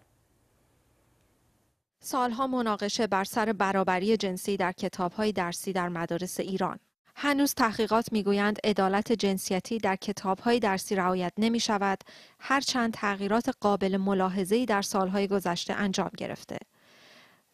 سالها مناقشه بر سر برابری جنسی در کتاب های درسی در مدارس ایران هنوز تحقیقات می‌گویند عدالت جنسیتی در کتاب های درسی رعایت نمی شود هرچند تغییرات قابل ملاحظه‌ای در سالهای گذشته انجام گرفته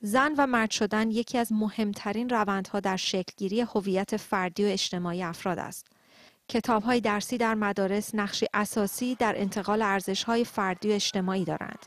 زن و مرد شدن یکی از مهمترین روندها در شکلگیری هویت فردی و اجتماعی افراد است. کتاب های درسی در مدارس نقشی اساسی در انتقال ارزش های فردی و اجتماعی دارند.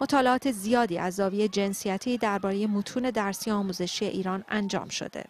مطالعات زیادی از زاویه جنسیتی درباره متون درسی آموزشی ایران انجام شده.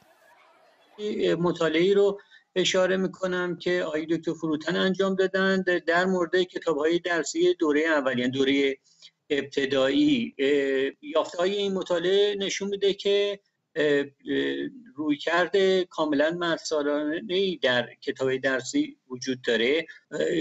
مطالعه رو اشاره می‌کنم که آقای دکتر فروتن انجام دادند در مورد کتاب های درسی دوره اولیان دوره ابتدایی. یافته های این مطالعه نشون میده که روی کرده کاملا مردسالانه در کتاب درسی وجود داره.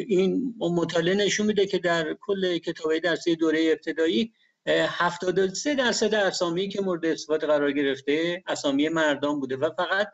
این مطالعه نشون میده که در کل کتاب درسی دوره ابتدایی 73 درصد اسامی که مورد استفاده قرار گرفته اسامی مردان بوده و فقط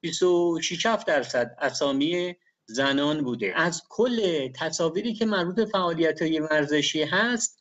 26 درصد اسامی زنان بوده. از کل تصاویری که مربوط به فعالیت های ورزشی هست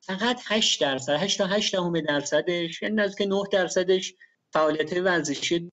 فقط 8 درصد 8 تا 8 دهم درصدش یعنی نزدیک 9 درصدش فعالیت ورزشی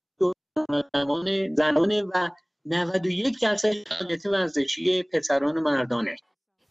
زنانه و 91 درصد فعالیت ورزشی پسران و مردانه.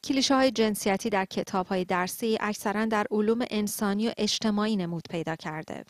کلیشه های جنسیتی در کتاب های درسی اکثرا در علوم انسانی و اجتماعی نمود پیدا کرده.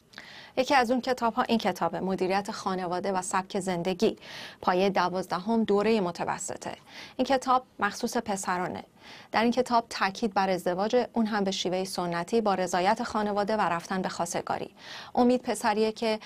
یکی از اون کتاب ها این کتاب مدیریت خانواده و سبک زندگی پایه دوازدهم دوره متوسطه. این کتاب مخصوص پسرانه. در این کتاب تاکید بر ازدواج اون هم به شیوه سنتی با رضایت خانواده و رفتن به خواستگاری. امید پسریه که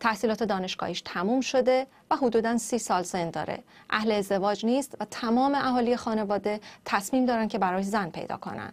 تحصیلات دانشگاهیش تموم شده و حدودا سی سال سن داره. اهل ازدواج نیست و تمام اهالی خانواده تصمیم دارن که برای زن پیدا کنن.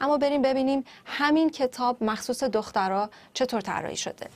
اما بریم ببینیم همین کتاب مخصوص دخترها چطور طراحی شده.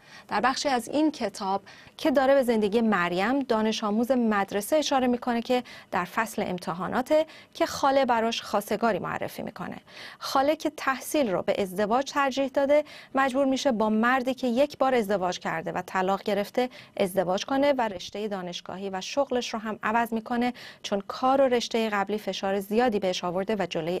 در بخشی از این کتاب که داره به زندگی مریم دانش آموز مدرسه اشاره می‌کنه که در فصل امتحاناته که خاله براش خواستگاری معرفی می‌کنه. خاله که تحصیل رو به ازدواج ترجیح داده مجبور میشه با مردی که یک بار ازدواج کرده و طلاق گرفته ازدواج کنه و رشته دانشگاهی و شغلش رو هم عوض می‌کنه چون کار و رشته قبلی فشار زیادی بهش آورده و جلوی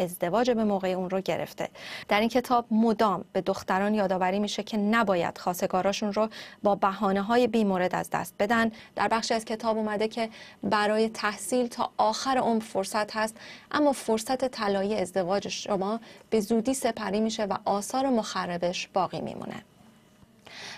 ازدواج به موقع اون رو گرفته. در این کتاب مدام به دختران یادآوری میشه که نباید خواستگاراشون رو با بهانه های مورد از دست بدن. در بخشی از کتاب اومده که برای تحصیل تا آخر عمر فرصت هست اما فرصت طلایی ازدواج شما به زودی سپری میشه و آثار مخربش باقی میمونه.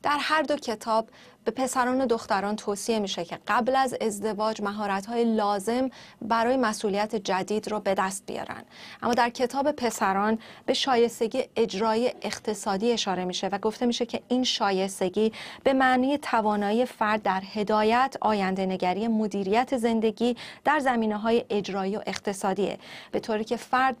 در هر دو کتاب به پسران و دختران توصیه میشه که قبل از ازدواج های لازم برای مسئولیت جدید رو به دست بیارن. اما در کتاب پسران به شایستگی اجرای اقتصادی اشاره میشه و گفته میشه که این شایستگی به معنی توانایی فرد در هدایت آینده نگری مدیریت زندگی در زمینه های اجرایی و اقتصادیه. به طوری که فرد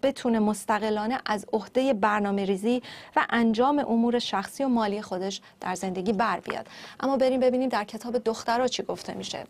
بتونه مستقلانه از عهده برنامه ریزی و انجام امور شخصی و مالی خودش در زندگی بر بیاد. اما بریم ببینیم در کتاب دخترها چی گفته میشه.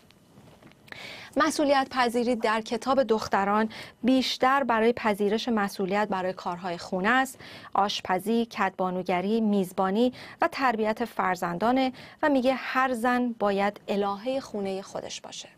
مسئولیت پذیری در کتاب دختران بیشتر برای پذیرش مسئولیت برای کارهای خونه است. آشپزی، کدبانوگری، میزبانی و تربیت فرزندانه و میگه هر زن باید الهه خونه خودش باشه.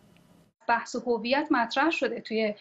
بحث هویت مطرح شده توی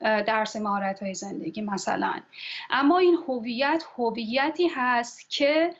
درس مهارت های زندگی مثلا. اما این هویت هویتی هست که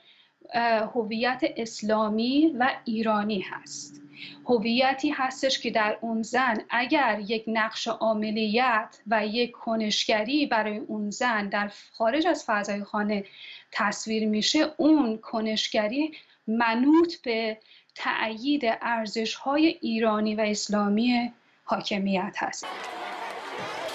هویت اسلامی و ایرانی هست. هویتی هستش که در اون زن اگر یک نقش عاملیت و یک کنشگری برای اون زن در خارج از فضای خانه تصویر میشه اون کنشگری منوط به تأیید ارزش های ایرانی و اسلامی حاکمیت هست.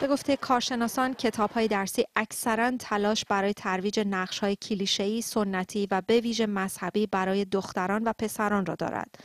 به گفته کارشناسان کتاب های درسی اکثرا تلاش برای ترویج نقش های کلیشه‌ای سنتی و به ویژه مذهبی برای دختران و پسران را دارد.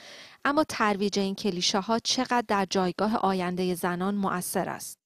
اما ترویج این کلیشه ها چقدر در جایگاه آینده زنان مؤثر است؟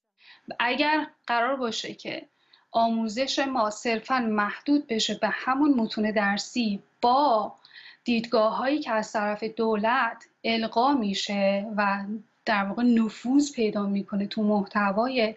اگر قرار باشه که آموزش ما صرفا محدود بشه به همون متون درسی با دیدگاه هایی که از طرف دولت القا میشه و در واقع نفوذ پیدا می‌کنه تو محتوای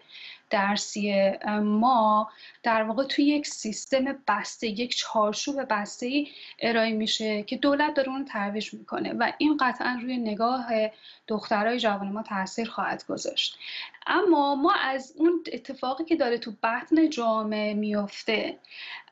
درسی ما. در واقع توی یک سیستم بسته یک چارچوب بسته ای ارائه میشه که دولت داره اون ترویج می‌کنه و این قطعا روی نگاه دخترای جوان ما تاثیر خواهد گذاشت. اما ما از اون اتفاقی که داره تو بطن جامعه میفته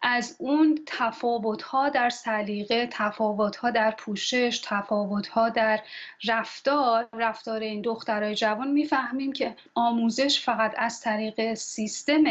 از اون تفاوت ها در سلیقه تفاوت ها در پوشش تفاوت ها در رفتار رفتار این دخترای جوان می‌فهمیم که آموزش فقط از طریق سیستم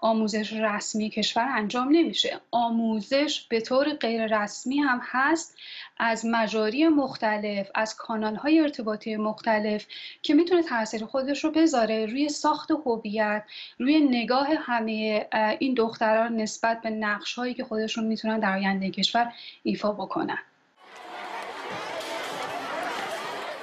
آموزش رسمی کشور انجام نمیشه. آموزش به طور غیر رسمی هم هست از مجاری مختلف از کانال های ارتباطی مختلف که می‌تونه تاثیر خودش رو بذاره روی ساخت هویت روی نگاه همه این دختران نسبت به نقش هایی که خودشون می‌تونن در آینده کشور ایفا بکنن.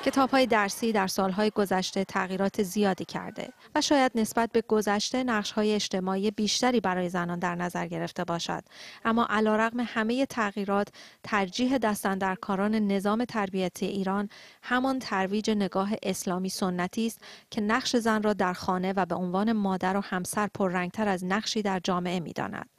کتاب های درسی در سالهای گذشته تغییرات زیادی کرده و شاید نسبت به گذشته نقش های اجتماعی بیشتری برای زنان در نظر گرفته باشد. اما علیرغم همه تغییرات ترجیح دستندرکاران نظام تربیتی ایران همان ترویج نگاه اسلامی سنتی است که نقش زن را در خانه و به عنوان مادر و همسر پررنگتر از نقشی در جامعه می‌داند.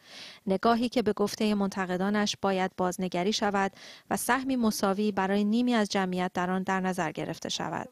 نگاهی که به گفته منتقدانش باید بازنگری شود و سهمی مساوی برای نیمی از جمعیت در آن در نظر گرفته شود.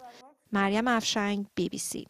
مریم افشنگ بی بی سی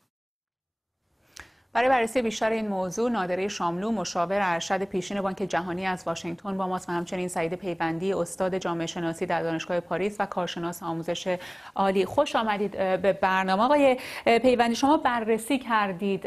برای بررسی بیشتر این موضوع نادره شاملو مشاور ارشد پیشین بانک جهانی از واشنگتن با ماست و همچنین سعید پیوندی استاد جامعه شناسی در دانشگاه پاریس و کارشناس آموزش عالی. خوش آمدید به برنامه آقای پیوندی. شما بررسی کردید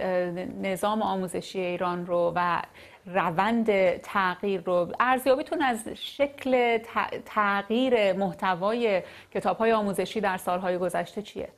نظام آموزشی ایران رو و روند تغییر رو. ارزیابیتون از شکل تغییر محتوای کتاب های آموزشی در سالهای گذشته چیه؟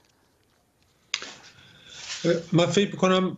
من فکر می‌کنم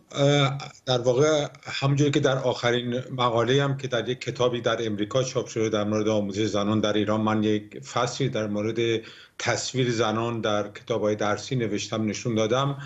در واقع همونجوری که در آخرین مقاله هم که در یک کتابی در امریکا چاپ شده در مورد آموزش زنان در ایران من یک فصلی در مورد تصویر زنان در کتاب های درسی نوشتم نشون دادم.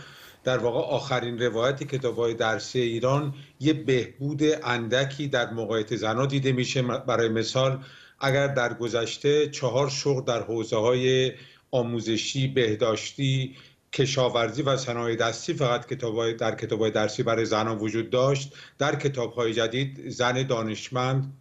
در واقع آخرین روایت کتاب های درسی ایران یه بهبود اندکی در موقعیت زنان دیده میشه. برای مثال اگر در گذشته چهار شغل در حوزه های آموزشی بهداشتی کشاورزی و صنایع دستی فقط کتابای در کتاب درسی برای زنان وجود داشت. در کتاب های جدید زن دانشمند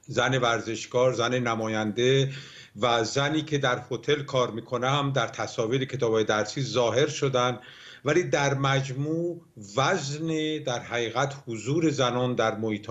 زن ورزشکار زن نماینده و زنی که در هتل کار می‌کنه هم در تصاویر کتاب درسی ظاهر شدن. ولی در مجموع وزن در حقیقت حضور زنان در محیط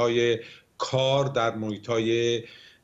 کار در محیط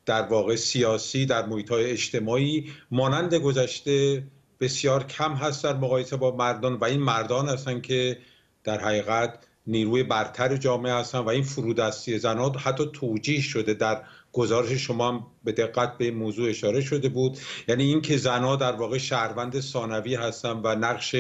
در واقع سیاسی در محیط اجتماعی مانند گذشته بسیار کم هست در مقایسه با مردان و این مردان هستند که در حقیقت نیروی برتر جامعه هستن و این فرودستی زنان حتی توجیه شده در گزارش شما هم به دقت به این موضوع اشاره شده بود. یعنی اینکه زنها در واقع شهروند ثانوی هستن و نقش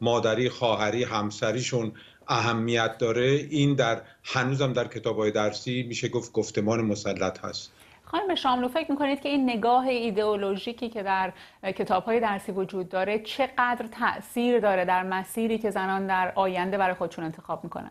مادری خواهری همسریشون اهمیت داره این در هنوزم در کتابهای درسی میشه گفت گفتمان مسلط هست. خانم شاملو فکر می‌کنید که این نگاه ایدئولوژیکی که در کتاب های درسی وجود داره چقدر تاثیر داره در مسیری که زنان در آینده برای خودشون انتخاب می‌کنن؟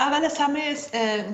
اول از همه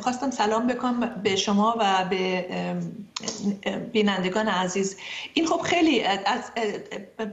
خواستم سلام بکنم به شما و به بینندگان عزیز. این خب خیلی از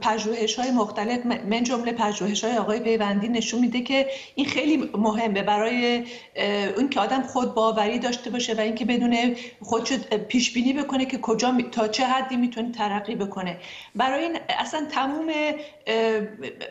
پژوهش های مختلف من جمله پژوهش های آقای پیوندی نشون میده که این خیلی مهمه برای اون که آدم خود باوری داشته باشه و اینکه بدونه خودشو پیش بینی بکنه که کجا تا چه حدی می‌تونه ترقی بکنه. برای این اصلا تموم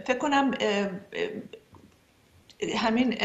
فکر کنم همین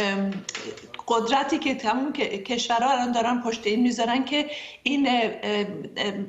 قدرتی که تمام کشورها الان دارن پشت این می‌ذارن که این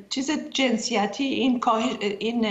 چیز جنسیتی این این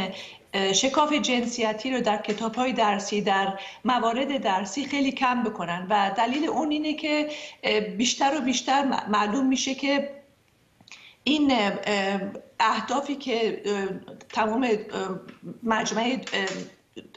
شکاف جنسیتی رو در کتاب های درسی در موارد درسی خیلی کم بکنن. و دلیل اون اینه که بیشتر و بیشتر معلوم میشه که این اهدافی که تمام مجمع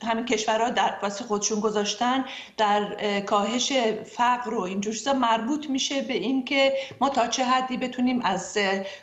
همین کشورها در واسه خودشون گذاشتن در کاهش فقر و اینجور چیزا مربوط میشه به اینکه ما تا چه حدی بتونیم از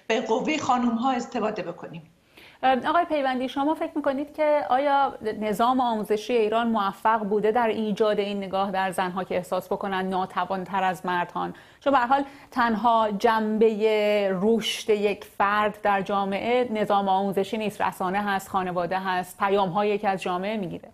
به قوه خانم ها استفاده بکنیم. آقای پیوندی شما فکر می‌کنید که آیا نظام آموزشی ایران موفق بوده در ایجاد این نگاه در زنها که احساس بکنن ناتوانتر از مردان چون به حال تنها جنبه رشد یک فرد در جامعه نظام آموزشی نیست رسانه هست خانواده هست پیام هایی که از جامعه می‌گیره.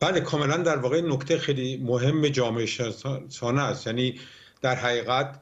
بله کاملا در واقع نکته خیلی مهم جامعه شناسانه است. یعنی در حقیقت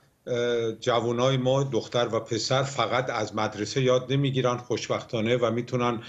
جوانای ما دختر و پسر فقط از مدرسه یاد نمی‌گیرن خوشبختانه و می‌تونن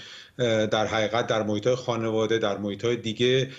در حقیقت در محیط خانواده در محیط دیگه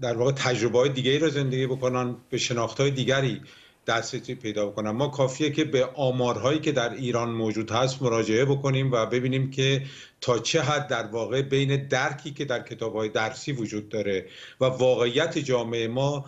در واقع تجربه های دیگه رو زندگی بکنن به شناخت های دیگری. دسترسی پیدا بکنن ما کافیه که به آمارهایی که در ایران موجود هست مراجعه بکنیم و ببینیم که تا چه حد در واقع بین درکی که در کتاب های درسی وجود داره و واقعیت جامعه ما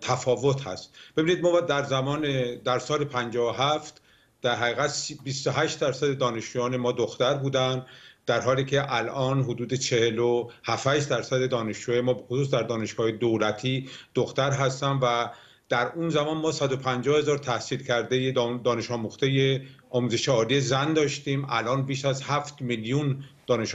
تفاوت هست. ببینید ما در زمان در سال 57 در حقیقت 28 درصد دانشجویان ما دختر بودن در حالی که الان حدود 47 درصد دانشجوی ما خصوص در دانشگاه دولتی دختر هستن و در اون زمان ما 150 هزار تحصیل کرده دانش آموخته آموزش عالی زن داشتیم. الان بیش از 7 میلیون دانش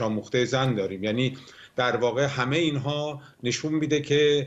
آموخته زن داریم. یعنی در واقع همه اینها نشون میده که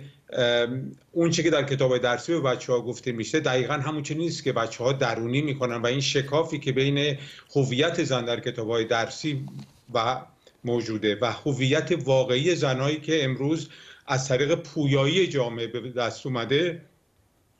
اون چی که در کتاب درسی به بچه ها گفته میشه دقیقا همون چی نیست که بچه ها درونی می‌کنن و این شکافی که بین هویت زن در کتاب های درسی و موجوده و هویت واقعی زنایی که امروز از طریق پویایی جامعه به دست اومده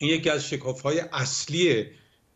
این یکی از شکاف های اصلی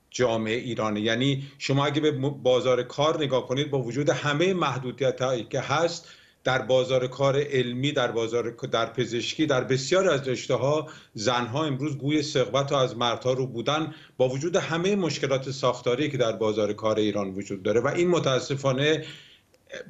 جامعه ایرانه. یعنی شما اگه به بازار کار نگاه کنید با وجود همه محدودیت هایی که هست در بازار کار علمی در بازار در پزشکی در بسیار از رشته ها زنها امروز گوی و از مردها رو بودن با وجود همه مشکلات ساختاری که در بازار کار ایران وجود داره. و این متاسفانه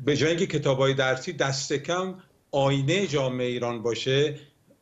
به جای اینکه کتاب های درسی دست کم آینه جامعه ایران باشه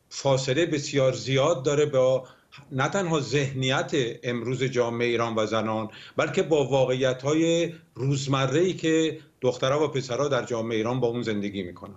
فاصله بسیار زیاد داره با نه تنها ذهنیت امروز جامعه ایران و زنان بلکه با واقعیت های روزمره ای که دخترها و پسرها در جامعه ایران با اون زندگی می‌کنن.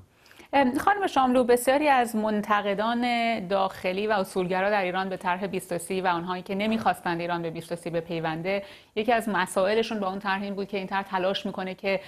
خانم شاملو بسیاری از منتقدان داخلی و اصولگرا در ایران به طرح 23 و آنهایی که نمی‌خواستند ایران به 23 به پیونده یکی از مسائلشون با اون طرح این بود که این طرح تلاش می‌کنه که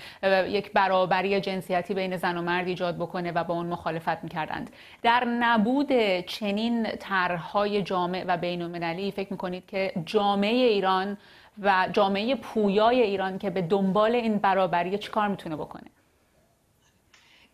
یک برابری جنسیتی بین زن و مرد ایجاد بکنه و با اون مخالفت می‌کردند. در نبود چنین طرحهای جامع و بین المللی فکر می‌کنید که جامعه ایران و جامعه پویای ایران که به دنبال این برابری چیکار می‌تونه بکنه؟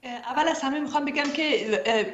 اول از همه می‌خوام بگم که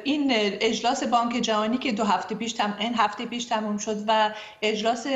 این اجلاس بانک جهانی که دو هفته پیش تم... این هفته پیش تموم شد و اجلاس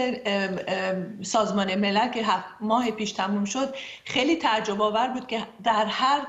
سازمان ملل که ماه پیش تموم شد خیلی تعجب آور بود که در هر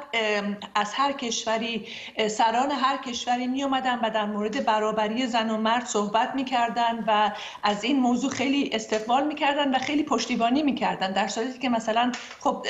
از هر کشوری سران هر کشوری می اومدن و در مورد برابری زن و مرد صحبت می‌کردن و از این موضوع خیلی استقبال می‌کردن و خیلی پشتیبانی می‌کردن. در صورتی که مثلا خب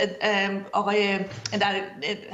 آقای در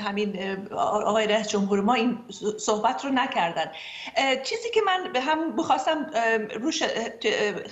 همین آقای رئیس جمهور ما این صحبت رو نکردن. چیزی که من به هم بخواستم روش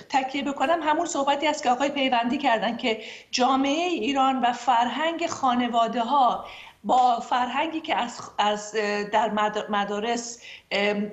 تکیه بکنم همون صحبتی است که آقای پیوندی کردن که جامعه ایران و فرهنگ خانواده ها با فرهنگی که از, از در مدارس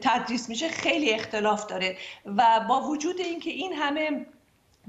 تدریس میشه خیلی اختلاف داره و با وجود اینکه این همه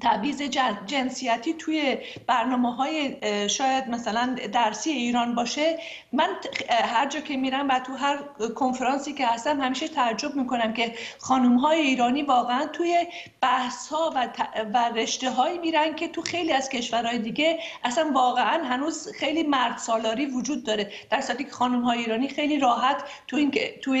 تبعیض جنسیتی توی برنامه های شاید مثلا درسی ایران باشه من هر جا که میرم و تو هر کنفرانسی که هستم همیشه تعجب می‌کنم که خانوم های ایرانی واقعا توی بحث ها و, و رشته هایی میرن که تو خیلی از کشورهای دیگه اصلا واقعا هنوز خیلی مرد سالاری وجود داره در صورتی که خانوم های ایرانی خیلی راحت تو این توی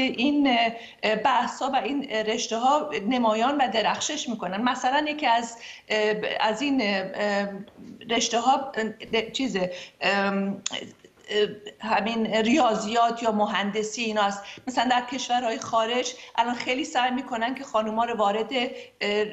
این بحث ها و این رشته ها نمایان و درخشش می‌کنن. مثلا یکی از از این رشته ها چیز همین ریاضیات یا مهندسی ایناست مثلا در کشورهای خارج الان خیلی سعی می‌کنن که خانوما رو وارد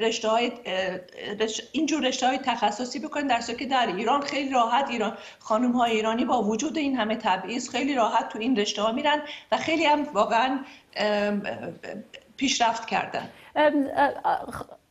رشته های اینجور رشته های تخصصی بکنن در که در ایران خیلی راحت ایران خانوم های ایرانی با وجود این همه تبعیض خیلی راحت تو این رشته ها میرن و خیلی هم واقعا پیشرفت کردن.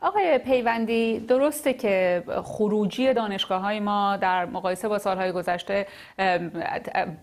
آقای پیوندی درسته که خروجی دانشگاه های ما در مقایسه با سالهای گذشته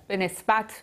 به نسبت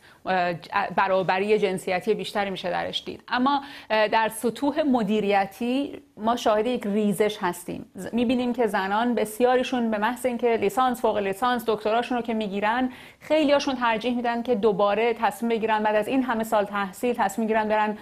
برابری جنسیتی بیشتری میشه درش دید. اما در سطوح مدیریتی ما شاهد یک ریزش هستیم. می‌بینیم که زنان بسیاریشون به محض اینکه لیسانس فوق لیسانس دکتراشون رو که می‌گیرن خیلیاشون ترجیح میدن که دوباره تصمیم بگیرن بعد از این همه سال تحصیل تصمیم می‌گیرن برن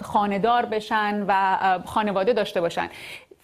خاندار بشن. و خانواده داشته باشن.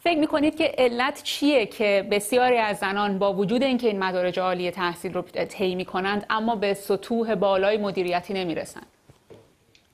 فکر می‌کنید که علت چیه که بسیاری از زنان با وجود اینکه این مدارج عالی تحصیل رو طی می‌کنند اما به سطوح بالای مدیریتی نمی‌رسن؟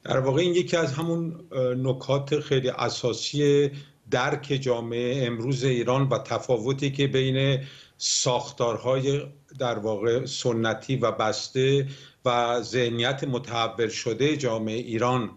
در واقع این یکی از همون نکات خیلی اساسی درک جامعه امروز ایران و تفاوتی که بین ساختارهای در واقع سنتی و بسته و ذهنیت متحول شده جامعه ایران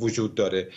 وجود داره.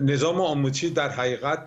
نظام آموزشی در حقیقت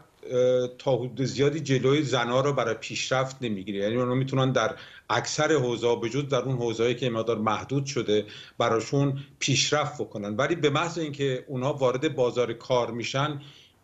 تا حدود زیادی جلوی زنها رو برای پیشرفت نمی‌گیره. یعنی اونا می‌تونن در اکثر حوزه بجود در اون حوزه‌ای که مقدار محدود شده براشون پیشرفت بکنن. ولی به محض اینکه اونها وارد بازار کار میشن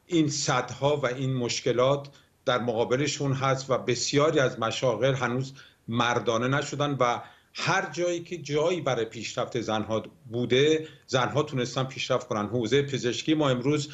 این صدها و این مشکلات در مقابلشون هست و بسیاری از مشاغل هنوز مردانه نشدن و هر جایی که جایی برای پیشرفت زنها بوده زنها تونستن پیشرفت کنن. حوزه پزشکی ما امروز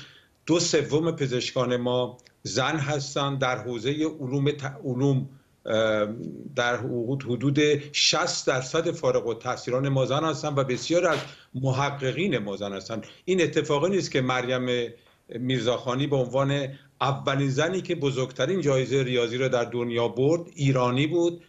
دو سوم پزشکان ما زن هستند در حوزه علوم علوم در حدود 60 درصد فارغ التحصیلان ما زن هستند و بسیار از محققین ما زن هستند. این اتفاقی نیست که مریم میرزاخانی به عنوان اولین زنی که بزرگترین جایزه ریاضی را در دنیا برد ایرانی بود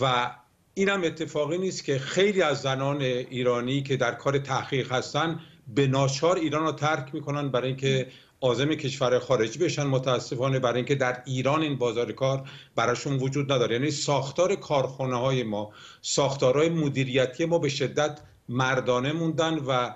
و این هم اتفاقی نیست که خیلی از زنان ایرانی که در کار تحقیق هستند به ناچار ایران رو ترک می‌کنن برای اینکه عازم کشور خارجی بشن متاسفانه برای اینکه در ایران این بازار کار براشون وجود نداره. یعنی ساختار کارخانه های ما ساختارهای مدیریتی ما به شدت مردانه موندن و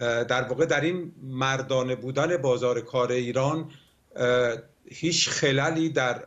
در واقع در این مردانه بودن بازار کار ایران هیچ خلالی در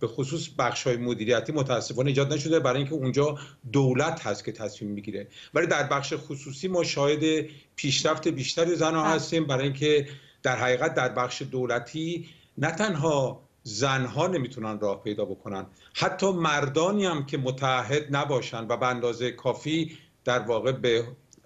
به خصوص بخش های مدیریتی متاسفانه ایجاد نشده. برای اینکه اونجا دولت هست که تصمیم می‌گیره. ولی در بخش خصوصی ما شاهد پیشرفت بیشتری زنها بله. هستیم. برای اینکه در حقیقت در بخش دولتی نه تنها زنها نمی‌تونن راه پیدا بکنن حتی مردانی هم که متحد نباشن و به اندازه کافی در واقع به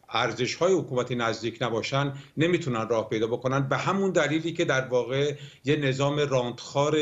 ارزش های حکومتی نزدیک نباشن نمی‌تونن راه پیدا بکنن. به همون دلیلی که در واقع یه نظام راندخار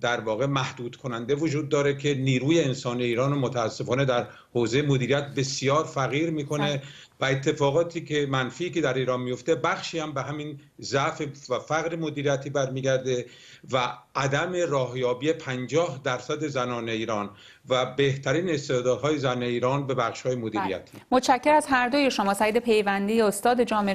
در واقع محدود کننده وجود داره که نیروی انسان ایران متاسفانه در حوزه مدیریت بسیار فقیر می‌کنه. و اتفاقاتی که منفی که در ایران میفته بخشی هم به همین ضعف و فقر مدیریتی برمیگرده و عدم راهیابی 50 درصد زنان ایران و بهترین استعدادهای زن ایران به بخش‌های مدیریتی بله. متشکر از هر دوی شما سعید پیوندی استاد جامعه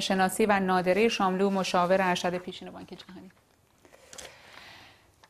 شناسی و نادره شاملو مشاور ارشد پیشین بانک جهانی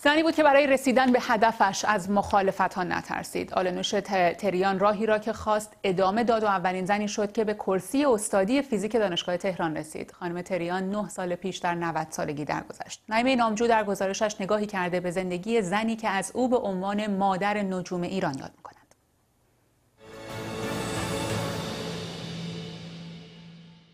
زنی بود که برای رسیدن به هدفش از مخالفت ها نترسید. آلنوش تریان راهی را که خواست ادامه داد و اولین زنی شد که به کرسی استادی فیزیک دانشگاه تهران رسید. خانم تریان نه سال پیش در 90 سالگی درگذشت. نعیمه نامجو در گزارشش نگاهی کرده به زندگی زنی که از او به عنوان مادر نجوم ایران یاد می‌کند.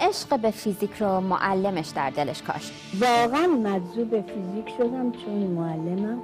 عشق به فیزیک رو معلمش در دلش کاشت واقعا مجذوب فیزیک شدم چون معلمم.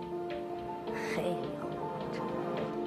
خیلی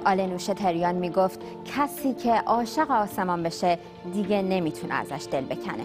آلنوش تریان می‌گفت کسی که عاشق آسمان بشه دیگه نمی‌تونه ازش دل بکنه.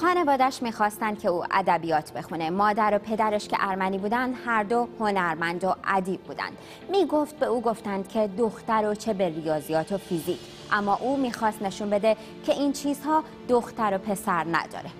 خانوادش می‌خواستن که او ادبیات بخونه. مادر و پدرش که ارمنی بودن هر دو هنرمند و ادیب بودن می‌گفت به او گفتند که دختر و چه به ریاضیات و فیزیک. اما او می‌خواست نشون بده که این چیزها دختر و پسر نداره.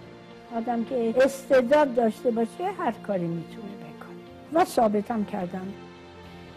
آدم که استعداد داشته باشه هر کاری می‌تونه بکنه. و ثابتم کردم.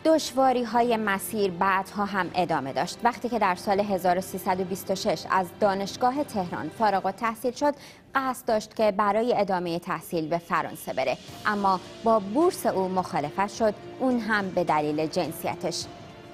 دشواری های مسیر بعدها هم ادامه داشت. وقتی که در سال 1326 از دانشگاه تهران فارغ تحصیل شد قصد داشت که برای ادامه تحصیل به فرانسه بره. اما با بورس او مخالفت شد. اون هم به دلیل جنسیتش.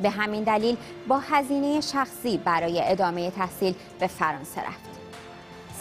به همین دلیل با هزینه شخصی برای ادامه تحصیل به فرانسه رفت.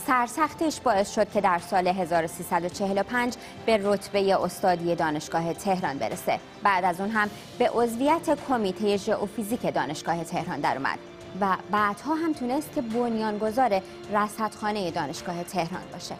سرسختیش باعث شد که در سال 1345 به رتبه استادی دانشگاه تهران برسه. بعد از اون هم به عضویت کمیته ژئوفیزیک دانشگاه تهران در اومد و بعدها هم تونست که بنیانگذار رصدخانه دانشگاه تهران باشه.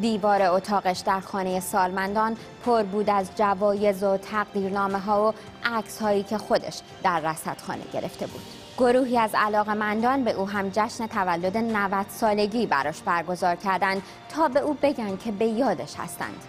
دیوار اتاقش در خانه سالمندان پر بود از جوایز و تقدیرنامه ها و عکس هایی که خودش در رصدخانه گرفته بود. گروهی از علاقمندان به او هم جشن تولد 90 سالگی براش برگزار کردند تا به او بگن که به یادش هستند.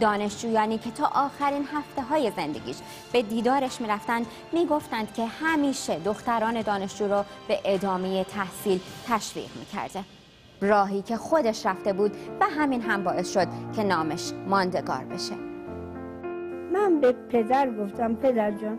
دانشجویانی که تا آخرین هفته های زندگیش به دیدارش می‌رفتند می‌گفتند که همیشه دختران دانشجو رو به ادامه تحصیل تشویق می‌کرده راهی که خودش رفته بود و همین هم باعث شد که نامش ماندگار بشه. من به پدر گفتم پدر جان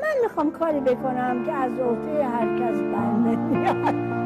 من می‌خوام کاری بکنم که از عهده هر کس بر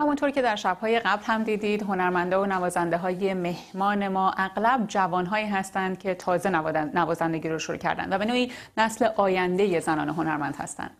همونطور که در شبهای قبل هم دیدید هنرمنده و نوازنده های مهمان ما اغلب جوانهایی هستند که تازه نوازندگی رو شروع کردند و به نوعی نسل آینده زنان هنرمند هستند.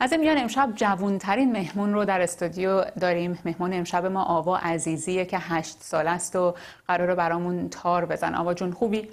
از این میان امشب جوانترین مهمون رو در استودیو داریم. مهمون امشب ما آوا عزیزیه که هشت سال است و قرار برامون تار بزن. آوا جون خوبی؟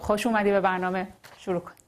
خوش اومدی به برنامه. شروع کن.